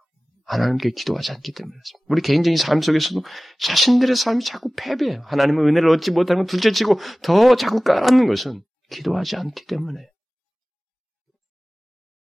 하나님께 기도하지 않기 때문이었습니다. 우리 개인적인 삶 속에서도 자신들의 삶이 자꾸 패배해요. 하나님의 은혜를 얻지 못하는 건 둘째치고 더 자꾸 깔아앉는 것은 기도하지 않기 때문에.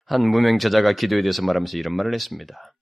한 무명 저자가 기도에 대해서 말하면서 이런 말을 했습니다.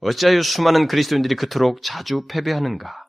어찌하여 수많은 그리스도인들이 그토록 자주 패배하는가?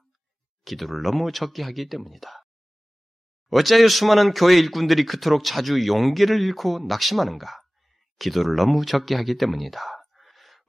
기도를 너무 적게 하기 때문이다. 어찌하여 수많은 교회 일꾼들이 그토록 자주 용기를 잃고 낙심하는가? 기도를 너무 적게 하기 때문이다.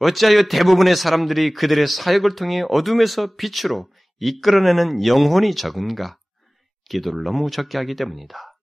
어찌하여 대부분의 사람들이 그들의 사역을 통해 어둠에서 빛으로 이끌어내는 영혼이 적은가? 기도를 너무 적게 하기 때문이다.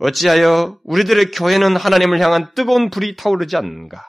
어찌하여 우리들의 교회는 하나님을 향한 뜨거운 불이 타오르지 않는가?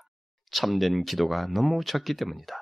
참된 기도가 너무 적기 때문이다.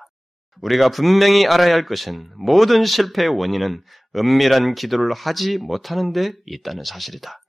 우리가 분명히 알아야 할 것은 모든 실패의 원인은 은밀한 기도를 하지 못하는 데 있다는 사실이다.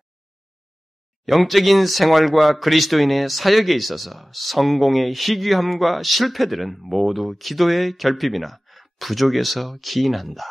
영적인 생활과 그리스도인의 사역에 있어서 성공의 희귀함과 실패들은 모두 기도의 결핍이나 부족에서 기인한다.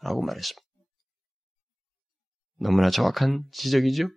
라고 말했습니다. 너무나 정확한 지적이죠?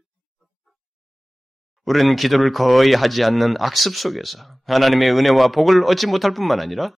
우리는 기도를 거의 하지 않는 악습 속에서 하나님의 은혜와 복을 얻지 못할 뿐만 아니라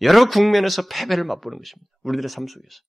여러 국면에서 패배를 맛보는 것입니다. 우리들의 삶 속에서.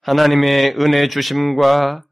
하나님의 은혜 주심과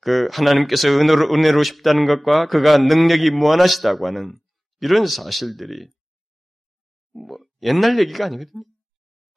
그 하나님께서 은혜로, 은혜로 싶다는 것과 그가 능력이 무한하시다고 하는 이런 사실들이 뭐 옛날 얘기가 아니거든요.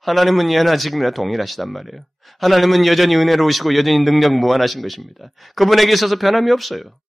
하나님은 예나 지금이나 동일하시단 말이에요. 하나님은 여전히 은혜로우시고 여전히 능력 무한하신 것입니다. 그분에게 있어서 변함이 없어요.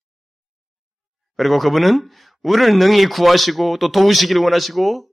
그리고 그분은 우리를 능히 구하시고 또 도우시기를 원하시고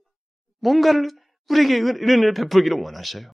뭔가를 우리에게 은혜를 베풀기를 원하셔요.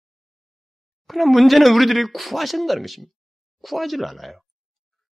그러나 문제는 우리들이 구하신다는 것입니다. 구하지를 않아요.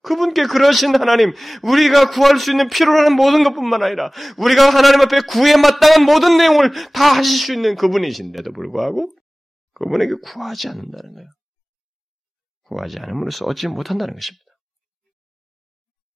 그분께 그러신 하나님, 우리가 구할 수 있는 필요로 하는 모든 것뿐만 아니라 우리가 하나님 앞에 구해 마땅한 모든 내용을 다 하실 수 있는 그분이신데도 불구하고 그분에게 구하지 않는다는 거예요. 구하지 않음으로써 얻지 못한다는 것입니다.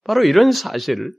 바로 이런 사실을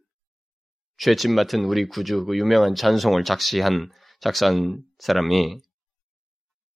죄짓 맡은 우리 구주 그 유명한 찬송을 작시한 작사한 사람이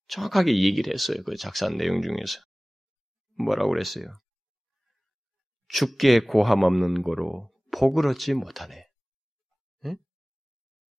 정확하게 얘기를 했어요. 그 작사한 내용 중에서 뭐라고 그랬어요? 죽게 고함 없는 거로 복을 얻지 못하네. 네?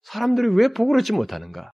사람들이 왜 복을 얻지 못하는가?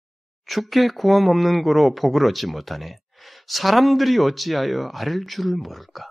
죽게 고함 없는 거로 복을 얻지 못하네. 사람들이 어찌하여 아랠 줄을 모를까?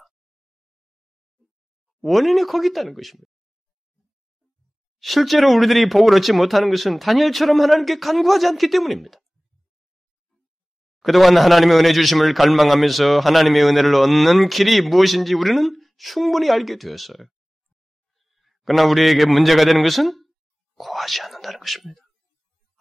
원인이 거기 있다는 것입니다. 실제로 우리들이 복을 얻지 못하는 것은 다니엘처럼 하나님께 간구하지 않기 때문입니다. 그동안 하나님의 은혜 주심을 갈망하면서 하나님의 은혜를 얻는 길이 무엇인지 우리는 충분히 알게 되었어요. 그러나 우리에게 문제가 되는 것은 구하지 않는다는 것입니다.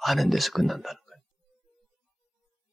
아는 데서 끝난다는 거예요.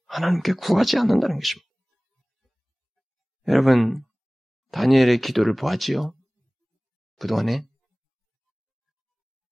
하나님께 구하지 않는다는 것입니다. 여러분, 다니엘의 기도를 보았지요? 그동안에?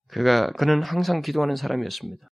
그가, 그는 항상 기도하는 사람이었습니다.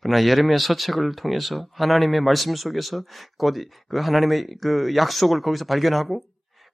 그러나 예레미야 서책을 통해서 하나님의 말씀 속에서 곧그 하나님의 그 약속을 거기서 발견하고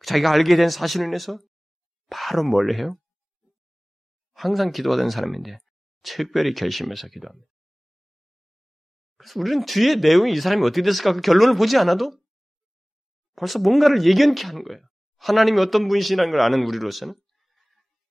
자기가 알게 된 사실을 인해서 바로 뭘 해요? 항상 기도하던 사람인데 특별히 결심해서 기도합니다. 그래서 우리는 뒤에 내용이 이 사람이 어떻게 됐을까 그 결론을 보지 않아도 벌써 뭔가를 예견케 하는 거예요. 하나님이 어떤 분이시라는 걸 아는 우리로서는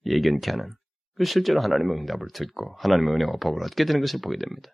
예견케 하는 그 실제로 하나님의 응답을 듣고 하나님의 은혜와 복을 얻게 되는 것을 보게 됩니다.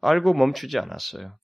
알고 멈추지 않았어요.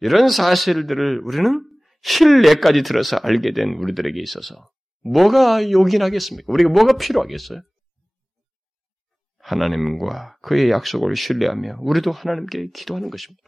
이런 사실들을 우리는 신뢰까지 들어서 알게 된 우리들에게 있어서 뭐가 요긴하겠습니까? 우리가 뭐가 필요하겠어요? 하나님과 그의 약속을 신뢰하며 우리도 하나님께 기도하는 것입니다.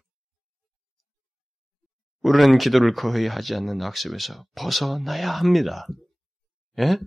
우리는 기도를 거의 하지 않는 악습에서 벗어나야 합니다. 예?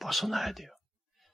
벗어나야 돼요.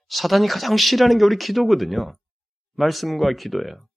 사단이 가장 싫어하는 게 우리 기도거든요. 말씀과 기도예요.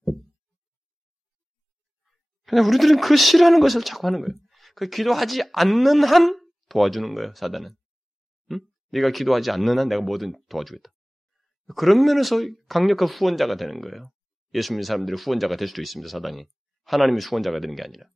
그냥 우리들은 그 싫어하는 것을 자꾸 하는 거예요. 그 기도하지 않는 한 도와주는 거예요, 사단은. 응? 네가 기도하지 않는 한 내가 뭐든 도와주겠다. 그런 면에서 강력한 후원자가 되는 거예요. 예수 믿는 사람들의 후원자가 될 수도 있습니다. 사단이 하나님의 후원자가 되는 게 아니라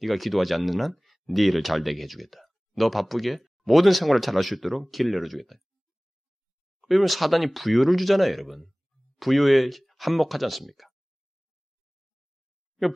네가 기도하지 않는 한 네 일을 잘 되게 해주겠다. 너 바쁘게 모든 생활을 잘 할 수 있도록 길을 열어주겠다. 여러분 사단이 부여를 주잖아요, 여러분. 부여에 한몫하지 않습니까?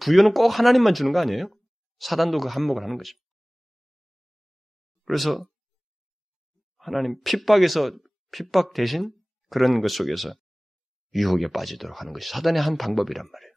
부여는 꼭 하나님만 주는 거 아니에요? 사단도 그 한몫을 하는 거죠. 그래서 하나님 핍박에서 핍박 대신 그런 것 속에서 유혹에 빠지도록 하는 것이 사단의 한 방법이란 말이에요.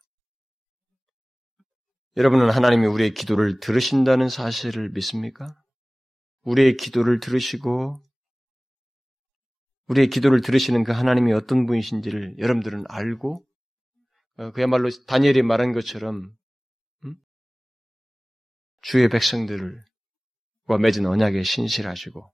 여러분은 하나님이 우리의 기도를 들으신다는 사실을 믿습니까? 우리의 기도를 들으시고 우리의 기도를 들으시는 그 하나님이 어떤 분이신지를 여러분들은 알고 어, 그야말로 다니엘이 말한 것처럼 음? 주의 백성들과 맺은 언약에 신실하시고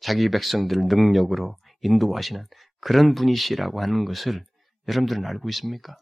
자기 백성들을 능력으로 인도하시는 그런 분이시라고 하는 것을 여러분들은 알고 있습니까?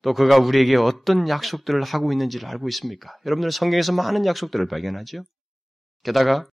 또 그가 우리에게 어떤 약속들을 하고 있는지를 알고 있습니까? 여러분들은 성경에서 많은 약속들을 발견하죠. 게다가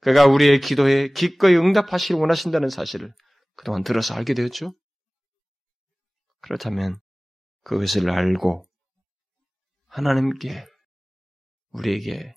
그가 우리의 기도에 기꺼이 응답하시길 원하신다는 사실을 그동안 들어서 알게 되었죠. 그렇다면 그것을 알고 하나님께 우리에게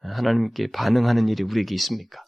하나님께 반응하는 일이 우리에게 있습니까?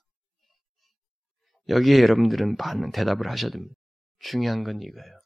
여기에 여러분들은 반응, 대답을 하셔야 됩니다. 중요한 건 이거예요.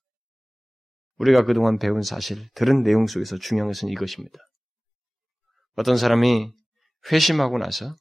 우리가 그동안 배운 사실, 들은 내용 속에서 중요한 것은 이것입니다. 어떤 사람이 회심하고 나서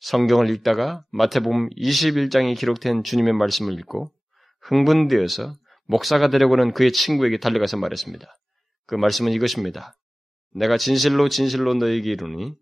성경을 읽다가 마태복음 21장에 기록된 주님의 말씀을 읽고 흥분되어서 목사가 되려고는 그의 친구에게 달려가서 말했습니다. 그 말씀은 이것입니다. 내가 진실로 진실로 너에게 이르니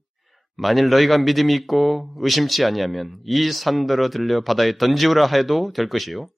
만일 너희가 믿음이 있고 의심치 아니하면 이 산더러 들려 바다에 던지우라 해도 될 것이요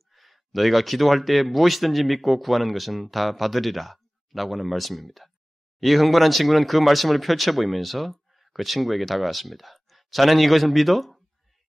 너희가 기도할 때 무엇이든지 믿고 구하는 것은 다 받으리라. 라고 하는 말씀입니다. 이 흥분한 친구는 그 말씀을 펼쳐 보이면서 그 친구에게 다가왔습니다. 자넨 이것을 믿어?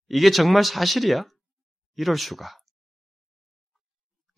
이게 정말 사실이야? 이럴 수가.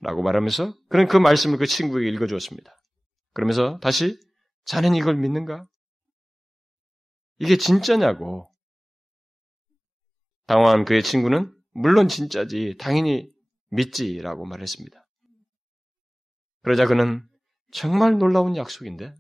라고 말하면서 그는 그 말씀을 그 친구에게 읽어주었습니다. 그러면서 다시 자넨 이걸 믿는가? 이게 진짜냐고. 당황한 그의 친구는 물론 진짜지 당연히 믿지라고 말했습니다. 그러자 그는 정말 놀라운 약속인데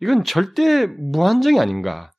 이건 절대 무한정이 아닌가?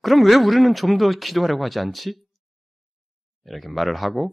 그럼 왜 우리는 좀 더 기도하려고 하지 않지? 이렇게 말을 하고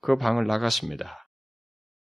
그 방을 나갔습니다.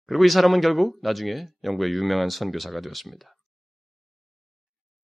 그리고 이 사람은 결국 나중에 영국의 유명한 선교사가 되었습니다.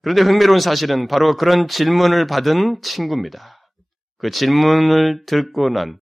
그런데 흥미로운 사실은 바로 그런 질문을 받은 친구입니다. 그 질문을 듣고 난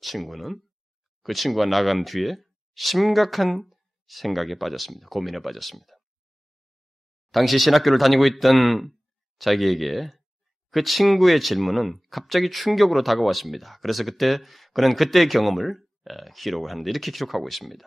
친구는 그 친구가 나간 뒤에 심각한 생각에 빠졌습니다. 고민에 빠졌습니다. 당시 신학교를 다니고 있던 자기에게 그 친구의 질문은 갑자기 충격으로 다가왔습니다. 그래서 그때 그는 그때의 경험을 기록을 하는데 이렇게 기록하고 있습니다.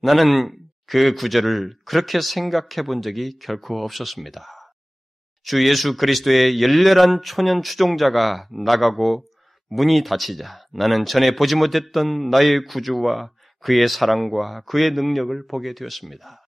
나는 그 구절을 그렇게 생각해 본 적이 결코 없었습니다. 주 예수 그리스도의 열렬한 초년 추종자가 나가고 문이 닫히자 나는 전에 보지 못했던 나의 구주와 그의 사랑과 그의 능력을 보게 되었습니다.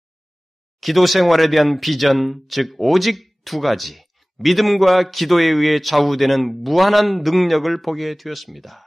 기도 생활에 대한 비전, 즉 오직 두 가지, 믿음과 기도에 의해 좌우되는 무한한 능력을 보게 되었습니다.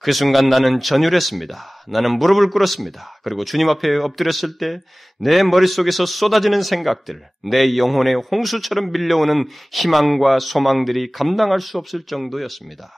그 순간 나는 전율했습니다. 나는 무릎을 꿇었습니다. 그리고 주님 앞에 엎드렸을 때 내 머릿속에서 쏟아지는 생각들, 내 영혼의 홍수처럼 밀려오는 희망과 소망들이 감당할 수 없을 정도였습니다.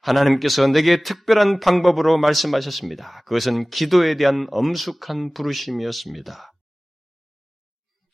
하나님께서 내게 특별한 방법으로 말씀하셨습니다. 그것은 기도에 대한 엄숙한 부르심이었습니다.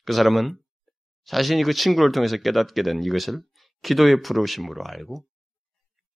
그 사람은 자신이 그 친구를 통해서 깨닫게 된 이것을 기도의 부르심으로 알고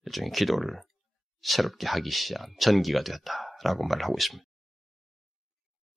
일종의 기도를 새롭게 하기 시작한 전기가 되었다라고 말을 하고 있습니다.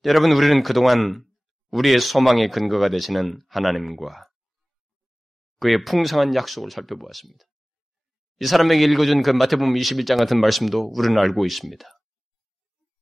여러분, 우리는 그동안 우리의 소망의 근거가 되시는 하나님과 그의 풍성한 약속을 살펴보았습니다. 이 사람에게 읽어준 그 마태복음 21장 같은 말씀도 우리는 알고 있습니다.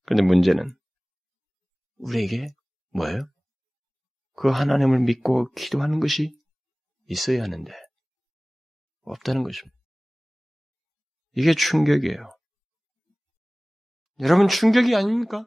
그런데 문제는 우리에게 뭐예요? 그 하나님을 믿고 기도하는 것이 있어야 하는데 없다는 것입니다. 이게 충격이에요. 여러분 충격이 아닙니까?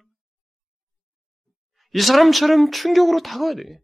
이 사람처럼 충격으로 다가와야 돼.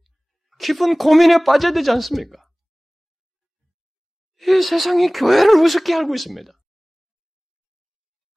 깊은 고민에 빠져야 되지 않습니까? 이 세상이 교회를 우습게 알고 있습니다.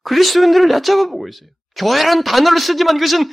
그리스도인들을 얕잡아 보고 있어요. 교회란 단어를 쓰지만 이것은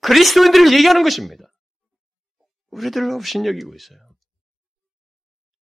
그리스도인들을 얘기하는 것입니다. 우리들을 없인 여기고 있어요.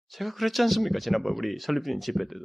제가 그랬지 않습니까? 지난번 우리 설립주인 집회 때도.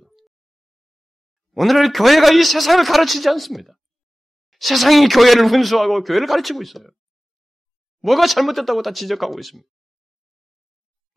오늘날 교회가 이 세상을 가르치지 않습니다. 세상이 교회를 훈수하고 교회를 가르치고 있어요. 뭐가 잘못됐다고 다 지적하고 있습니다.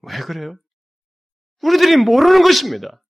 왜 그래요? 우리들이 모르는 것입니다.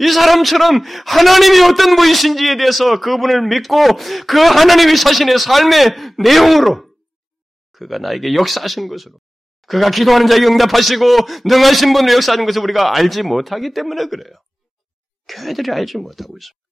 이 사람처럼 하나님이 어떤 분이신지에 대해서 그분을 믿고 그 하나님이 자신의 삶의 내용으로 그가 나에게 역사하신 것으로 그가 기도하는 자에게 응답하시고 능하신 분을 역사하는 것을 우리가 알지 못하기 때문에 그래요. 교회들이 알지 못하고 있습니다.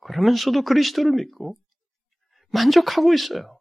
그러면서도 그리스도를 믿고 만족하고 있어요.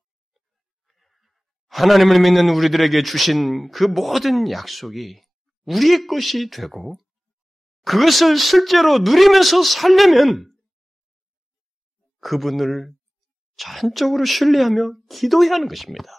하나님을 믿는 우리들에게 주신 그 모든 약속이 우리의 것이 되고 그것을 실제로 누리면서 살려면 그분을 전적으로 신뢰하며 기도해야 하는 것입니다.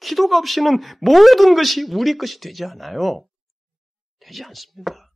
기도가 없이는 모든 것이 우리 것이 되지 않아요. 되지 않습니다.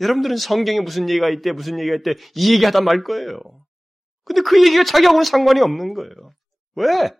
여러분들은 성경에 무슨 얘기가 있대, 무슨 얘기가 있대, 이 얘기하다 말 거예요. 근데 그 얘기가 자기하고는 상관이 없는 거예요. 왜?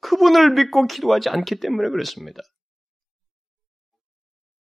그분을 믿고 기도하지 않기 때문에 그렇습니다.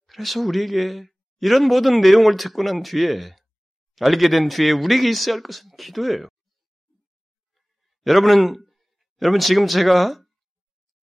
그래서 우리에게 이런 모든 내용을 듣고 난 뒤에, 알게 된 뒤에 우리에게 있어야 할 것은 기도예요. 여러분은, 여러분 지금 제가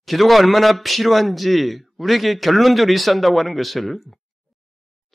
기도가 얼마나 필요한지 우리에게 결론적으로 있어야 한다고 하는 것을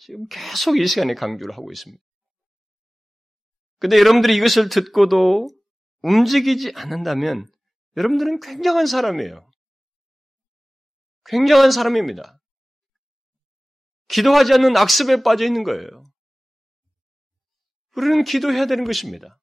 지금 계속 이 시간에 강조를 하고 있습니다. 근데 여러분들이 이것을 듣고도 움직이지 않는다면 여러분들은 굉장한 사람이에요. 굉장한 사람입니다. 기도하지 않는 악습에 빠져 있는 거예요. 우리는 기도해야 되는 것입니다.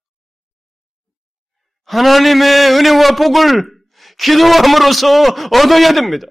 하나님의 은혜와 복을 기도함으로써 얻어야 됩니다.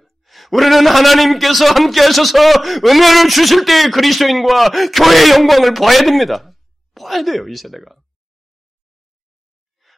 우리는 하나님께서 함께 하셔서 은혜를 주실 때의 그리스도인과 교회의 영광을 봐야 됩니다. 봐야 돼요, 이 세대가.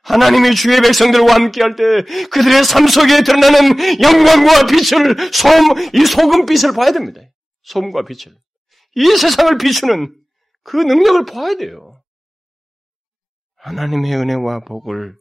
하나님이 주의 백성들과 함께 할 때 그들의 삶 속에 드러나는 영광과 빛을 소음, 이 소금빛을 봐야 됩니다. 소금과 빛을. 이 세상을 비추는 그 능력을 봐야 돼요. 하나님의 은혜와 복을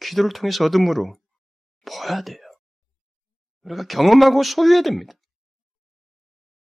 기도를 통해서 얻음으로 봐야 돼요. 우리가 경험하고 소유해야 됩니다.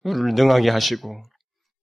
우리를 능하게 하시고,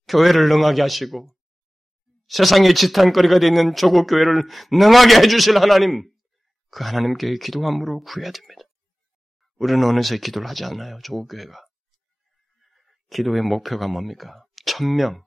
교회를 능하게 하시고, 세상의 지탄거리가 되어 있는 조국 교회를 능하게 해주실 하나님, 그 하나님께 기도함으로 구해야 됩니다. 우리는 어느새 기도를 하지 않나요, 조국 교회가? 기도의 목표가 뭡니까? 천명.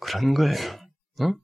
그런 거예요. 어?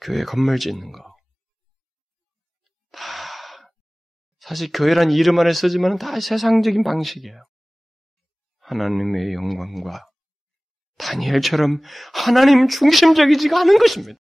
교회 건물 짓는 거. 다 사실 교회란 이름 안에 쓰지만 다 세상적인 방식이에요. 하나님의 영광과 다니엘처럼 하나님 중심적이지가 않은 것입니다.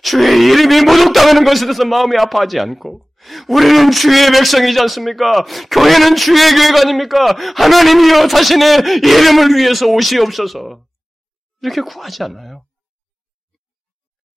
주의 이름이 모독당하는 것에 대해서 마음이 아파하지 않고 우리는 주의 백성이지 않습니까? 교회는 주의 교회가 아닙니까? 하나님이여 자신의 이름을 위해서 오시옵소서 이렇게 구하지 않아요.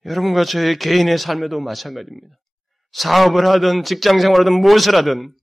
여러분과 저의 개인의 삶에도 마찬가지입니다. 사업을 하든 직장 생활하든 무엇을 하든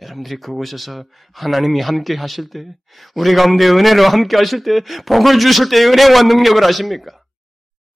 여러분들이 그곳에서 하나님이 함께 하실 때, 우리 가운데 은혜로 함께 하실 때, 복을 주실 때 은혜와 능력을 아십니까?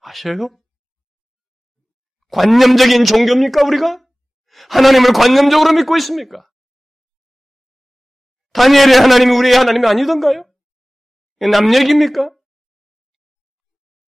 아셔요? 관념적인 종교입니까, 우리가? 하나님을 관념적으로 믿고 있습니까? 다니엘의 하나님이 우리의 하나님이 아니던가요? 남 얘기입니까?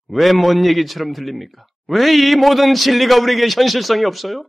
왜뭔 얘기처럼 들립니까? 왜 이 모든 진리가 우리에게 현실성이 없어요?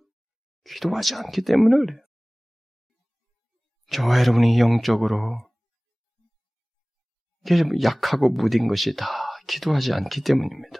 기도하지 않기 때문에 그래요. 저와 여러분이 영적으로 약하고 무딘 것이 다 기도하지 않기 때문입니다.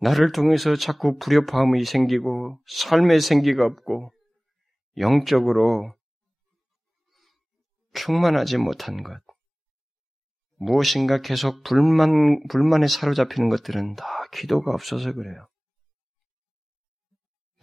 나를 통해서 자꾸 불협화음이 생기고 삶의 생기가 없고 영적으로 충만하지 못한 것, 무엇인가 계속 불만, 불만에 사로잡히는 것들은 다 기도가 없어서 그래요.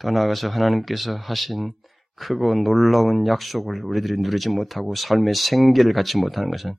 더 나아가서 하나님께서 하신 크고 놀라운 약속을 우리들이 누리지 못하고 삶의 생기를 갖지 못하는 것은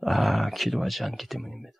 아, 기도하지 않기 때문입니다.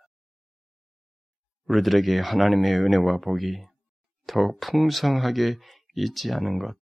우리들에게 하나님의 은혜와 복이 더욱 풍성하게 있지 않은 것,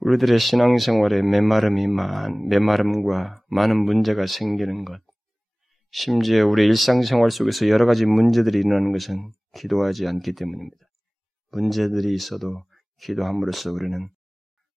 우리들의 신앙생활에 메마름이 많, 메마름과 많은 문제가 생기는 것, 심지어 우리 일상생활 속에서 여러 가지 문제들이 일어나는 것은 기도하지 않기 때문입니다. 문제들이 있어도 기도함으로써 우리는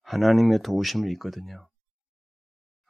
하나님의 도우심을 있거든요.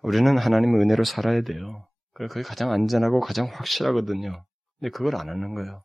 우리는 하나님의 은혜로 살아야 돼요. 그게 가장 안전하고 가장 확실하거든요. 근데 그걸 안 하는 거예요.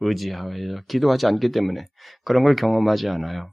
의지하여 기도하지 않기 때문에 그런 걸 경험하지 않아요.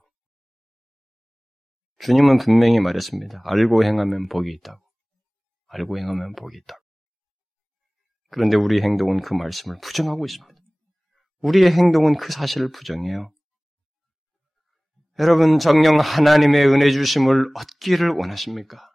주님은 분명히 말했습니다. 알고 행하면 복이 있다고. 알고 행하면 복이 있다고. 그런데 우리 행동은 그 말씀을 부정하고 있습니다. 우리의 행동은 그 사실을 부정해요. 여러분, 정령 하나님의 은혜 주심을 얻기를 원하십니까?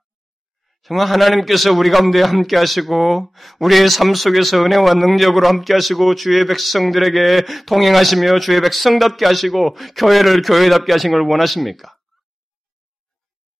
정말 하나님께서 우리 가운데 함께 하시고, 우리의 삶 속에서 은혜와 능력으로 함께 하시고, 주의 백성들에게 동행하시며, 주의 백성답게 하시고, 교회를 교회답게 하신 걸 원하십니까?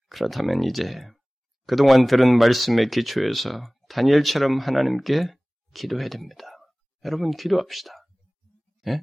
그렇다면 이제, 그동안 들은 말씀의 기초에서 다니엘처럼 하나님께 기도해야 됩니다. 여러분, 기도합시다. 예?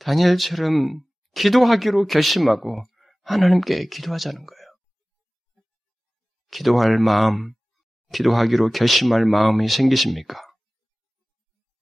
다니엘처럼 기도하기로 결심하고 하나님께 기도하자는 거예요. 기도할 마음, 기도하기로 결심할 마음이 생기십니까?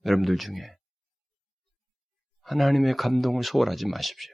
여러분들 중에 하나님의 감동을 소홀하지 마십시오.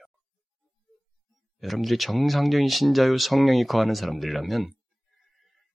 여러분들이 정상적인 신자유 성령이 거하는 사람들이라면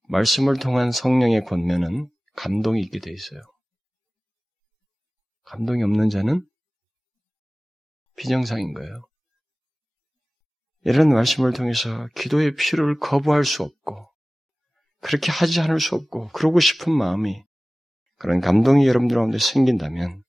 말씀을 통한 성령의 권면은 감동이 있게 돼 있어요. 감동이 없는 자는 비정상인 거예요. 이런 말씀을 통해서 기도의 필요를 거부할 수 없고 그렇게 하지 않을 수 없고 그러고 싶은 마음이 그런 감동이 여러분들 가운데 생긴다면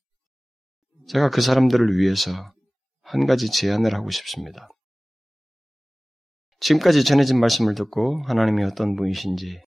제가 그 사람들을 위해서 한 가지 제안을 하고 싶습니다. 지금까지 전해진 말씀을 듣고 하나님이 어떤 분이신지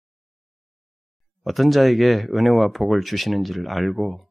어떤 자에게 은혜와 복을 주시는지를 알고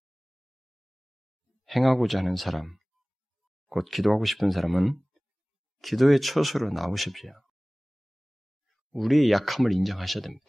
행하고자 하는 사람, 곧 기도하고 싶은 사람은 기도의 처소로 나오십시오. 우리의 약함을 인정하셔야 됩니다.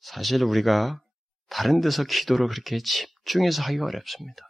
사실 우리가 다른 데서 기도를 그렇게 집중해서 하기가 어렵습니다.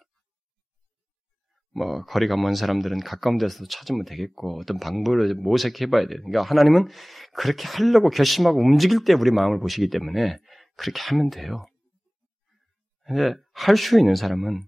뭐 거리가 먼 사람들은 가까운 데서도 찾으면 되겠고 어떤 방법을 모색해봐야 돼요. 그러니까 하나님은 그렇게 하려고 결심하고 움직일 때 우리 마음을 보시기 때문에 그렇게 하면 돼요. 근데 할 수 있는 사람은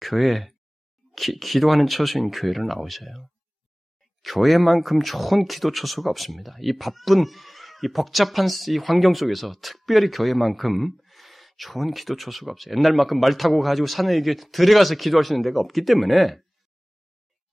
교회 기, 기도하는 처소인 교회로 나오셔요. 교회만큼 좋은 기도 처소가 없습니다. 이 바쁜 이 복잡한 이 환경 속에서 특별히 교회만큼 좋은 기도 초수가 없어요. 옛날만큼 말 타고 가지고 산에 이게 들어가서 기도할 수 있는 데가 없기 때문에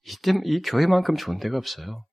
이때 이 교회만큼 좋은 데가 없어요.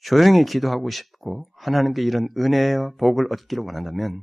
조용히 기도하고 싶고 하나님께 이런 은혜와 복을 얻기를 원한다면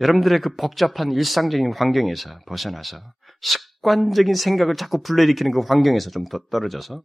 여러분들의 그 복잡한 일상적인 환경에서 벗어나서 습관적인 생각을 자꾸 불러일으키는 그 환경에서 좀 더 떨어져서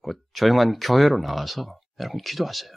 곧 조용한 교회로 나와서 여러분 기도하세요.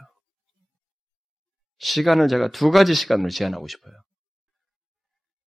시간을 제가 두 가지 시간으로 제한하고 싶어요.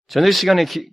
저녁 시간에 기,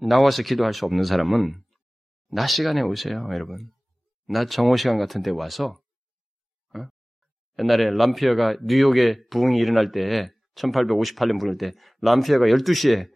나와서 기도할 수 없는 사람은 낮 시간에 오세요, 여러분. 낮 정오 시간 같은 데 와서 어? 옛날에 람피어가 뉴욕에 부흥이 일어날 때 1858년 부흥할 때 람피어가 12시에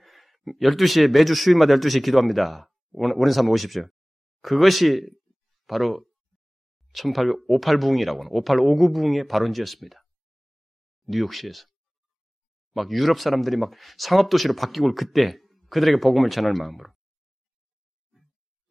12시에 매주 수요일마다 12시에 기도합니다. 오는 사람 오십시오. 그것이 바로 1858 부흥이라고 하는 5859 부흥의 발원지였습니다. 뉴욕시에서. 막 유럽 사람들이 막 상업도시로 바뀌고 그때 그들에게 복음을 전할 마음으로.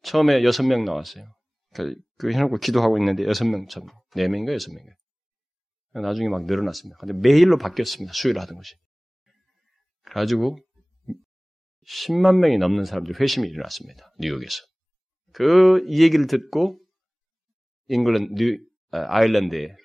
처음에 여섯 명 나왔어요. 그, 그 해놓고 기도하고 있는데 여섯 명 참, 네 명인가 여섯 명인가. 나중에 막 늘어났습니다. 근데 매일로 바뀌었습니다. 수요일 하던 것이. 그래가지고 10만 명이 넘는 사람들이 회심이 일어났습니다. 뉴욕에서. 그 이 얘기를 듣고 잉글랜드, 뉴, 아, 아일랜드의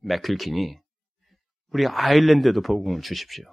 맥퀼킨이 우리 아일랜드에도 복음을 주십시오.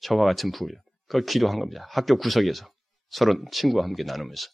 저와 같은 부류. 그걸 기도한 겁니다. 학교 구석에서 서로 친구와 함께 나누면서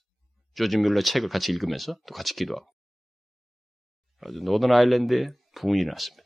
조지 뮬러 책을 같이 읽으면서 또 같이 기도하고 아주 노던 아일랜드에 부흥이 일어났습니다.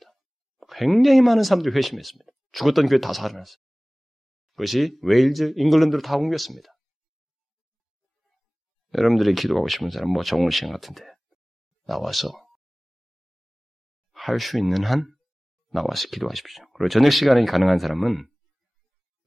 굉장히 많은 사람들이 회심했습니다. 죽었던 교회 다 살아났어요. 그것이 웨일즈, 잉글랜드로 다 옮겼습니다. 여러분들이 기도하고 싶은 사람, 뭐 정훈 시간 같은데 나와서 할 수 있는 한 나와서 기도하십시오. 그리고 저녁 시간이 가능한 사람은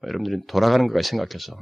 여러분들이 돌아가는 것까지 생각해서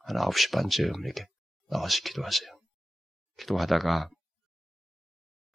한 9시 반쯤 이렇게 나와서 기도하세요. 기도하다가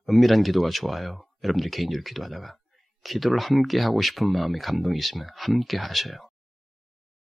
은밀한 기도가 좋아요. 여러분들이 개인적으로 기도하다가 기도를 함께 하고 싶은 마음의 감동이 있으면 함께 하셔요.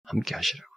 함께 하시라고.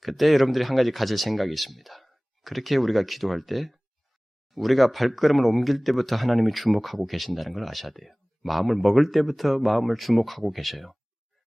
그때 여러분들이 한 가지 가질 생각이 있습니다. 그렇게 우리가 기도할 때 우리가 발걸음을 옮길 때부터 하나님이 주목하고 계신다는 걸 아셔야 돼요. 마음을 먹을 때부터 마음을 주목하고 계셔요.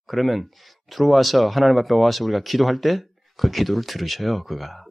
그러면 들어와서 하나님 앞에 와서 우리가 기도할 때 그 기도를 들으셔요. 그가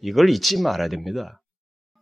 이걸 잊지 말아야 됩니다.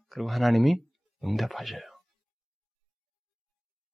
그리고 하나님이 응답하셔요.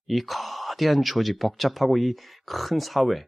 이 거대한 조직, 복잡하고 이 큰 사회,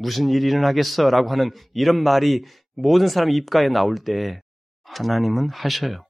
무슨 일이 일어나겠어? 라고 하는 이런 말이 모든 사람 입가에 나올 때 하나님은 하셔요.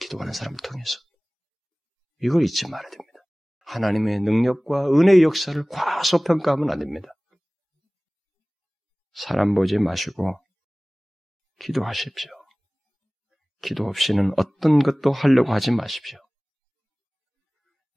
기도하는 사람을 통해서. 이걸 잊지 말아야 됩니다. 하나님의 능력과 은혜의 역사를 과소평가하면 안 됩니다. 사람 보지 마시고 기도하십시오. 기도 없이는 어떤 것도 하려고 하지 마십시오.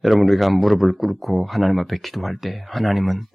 여러분 우리가 무릎을 꿇고 하나님 앞에 기도할 때 하나님은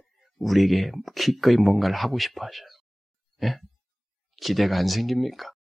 우리에게 기꺼이 뭔가를 하고 싶어 하셔요. 예? 기대가 안 생깁니까?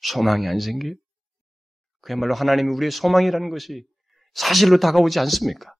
소망이 안 생겨요? 그야말로 하나님이 우리의 소망이라는 것이 사실로 다가오지 않습니까?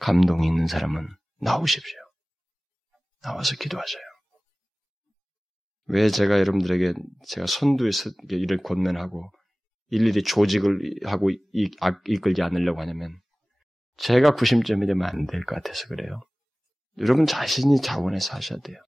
감동이 있는 사람은 나오십시오. 나와서 기도하세요. 왜 제가 여러분들에게 제가 선두에서 이를 권면하고 일일이 조직을 하고 이끌지 않으려고 하냐면 제가 구심점이 되면 안 될 것 같아서 그래요. 여러분 자신이 자원해서 하셔야 돼요.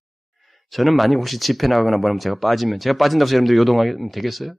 저는 만약 혹시 집회 나가거나 뭐하면 제가 빠지면 제가 빠진다고 해서 여러분들이 요동하면 되겠어요?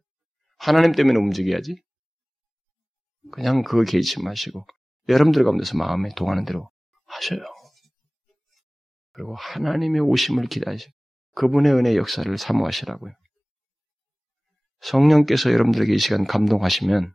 하나님 때문에 움직여야지. 그냥 그거 개의치 마시고 여러분들 가운데서 마음에 동하는 대로 하셔요. 그리고 하나님의 오심을 기다리시고 그분의 은혜 역사를 사모하시라고요. 성령께서 여러분들에게 이 시간 감동하시면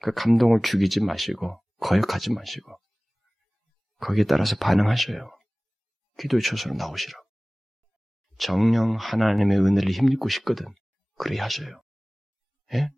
그 감동을 죽이지 마시고 거역하지 마시고 거기에 따라서 반응하셔요. 기도의 초소로 나오시라고. 정령 하나님의 은혜를 힘입고 싶거든. 그래 하셔요. 예?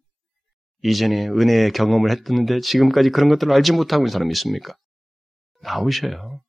이전에 은혜의 경험을 했었는데 지금까지 그런 것들을 알지 못하고 있는 사람이 있습니까? 나오셔요.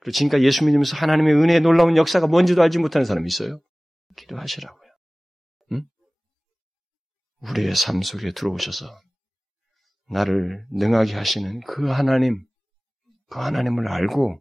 그리고 지금까지 예수 믿으면서 하나님의 은혜의 놀라운 역사가 뭔지도 알지 못하는 사람이 있어요. 기도하시라고요. 응? 우리의 삶 속에 들어오셔서 나를 능하게 하시는 그 하나님, 그 하나님을 알고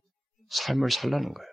삶을 살라는 거예요.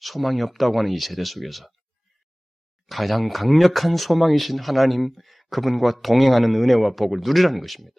소망이 없다고 하는 이 세대 속에서 가장 강력한 소망이신 하나님, 그분과 동행하는 은혜와 복을 누리라는 것입니다.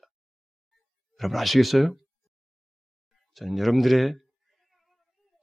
여러분 아시겠어요? 저는 여러분들의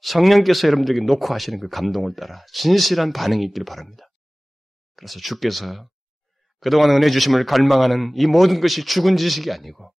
성령께서 여러분들에게 놓고 하시는 그 감동을 따라 진실한 반응이 있기를 바랍니다. 그래서 주께서 그동안 은혜 주심을 갈망하는 이 모든 것이 죽은 지식이 아니고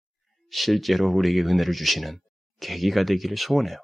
실제로 우리에게 은혜를 주시는 계기가 되기를 소원해요.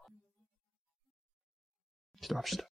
기도합시다.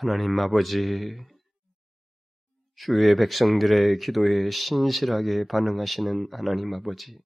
하나님 아버지, 주의 백성들의 기도에 신실하게 반응하시는 하나님 아버지,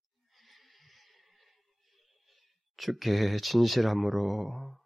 주께 진실함으로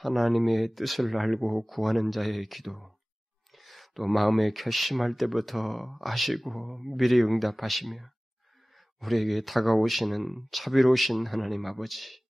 하나님의 뜻을 알고 구하는 자의 기도, 또 마음에 결심할 때부터 아시고 미리 응답하시며 우리에게 다가오시는 자비로우신 하나님 아버지,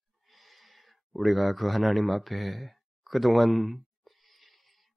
우리가 그 하나님 앞에 그동안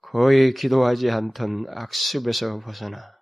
거의 기도하지 않던 악습에서 벗어나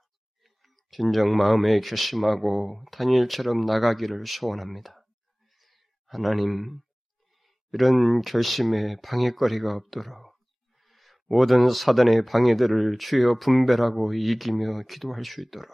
진정 마음에 결심하고 다니엘처럼 나가기를 소원합니다. 하나님, 이런 결심에 방해거리가 없도록 모든 사단의 방해들을 주여 분별하고 이기며 기도할 수 있도록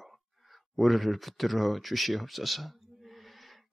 우리를 붙들어 주시옵소서.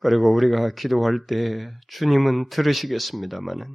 그리고 우리가 기도할 때 주님은 들으시겠습니다마는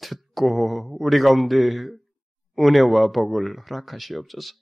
듣고 우리 가운데 은혜와 복을 허락하시옵소서.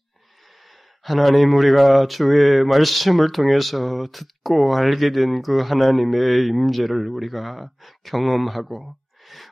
하나님 우리가 주의 말씀을 통해서 듣고 알게 된 그 하나님의 임재를 우리가 경험하고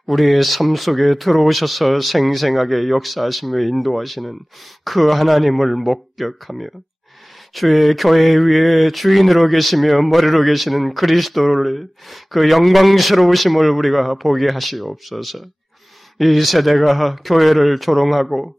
우리의 삶 속에 들어오셔서 생생하게 역사하시며 인도하시는 그 하나님을 목격하며 주의 교회 위에 주인으로 계시며 머리로 계시는 그리스도를 그 영광스러우심을 우리가 보게 하시옵소서. 이 세대가 교회를 조롱하고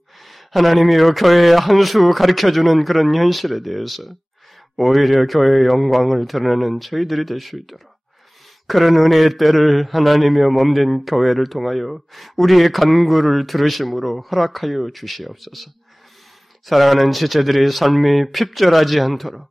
하나님이여 교회의 한 수 가르쳐주는 그런 현실에 대해서 오히려 교회의 영광을 드러내는 저희들이 될 수 있도록 그런 은혜의 때를 하나님의 몸된 교회를 통하여 우리의 간구를 들으심으로 허락하여 주시옵소서. 사랑하는 지체들의 삶이 핍절하지 않도록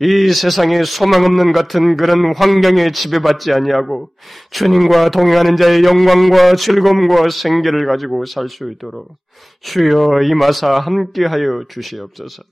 이 세상에 소망 없는 같은 그런 환경에 지배받지 아니하고 주님과 동행하는 자의 영광과 즐거움과 생계를 가지고 살 수 있도록 주여 이마사 함께하여 주시옵소서.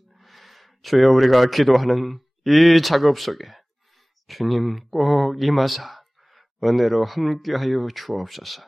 주여 우리가 기도하는 이 작업 속에 주님 꼭 임하사 은혜로 함께하여 주옵소서.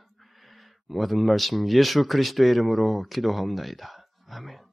모든 말씀 예수 그리스도의 이름으로 기도하옵나이다. 아멘.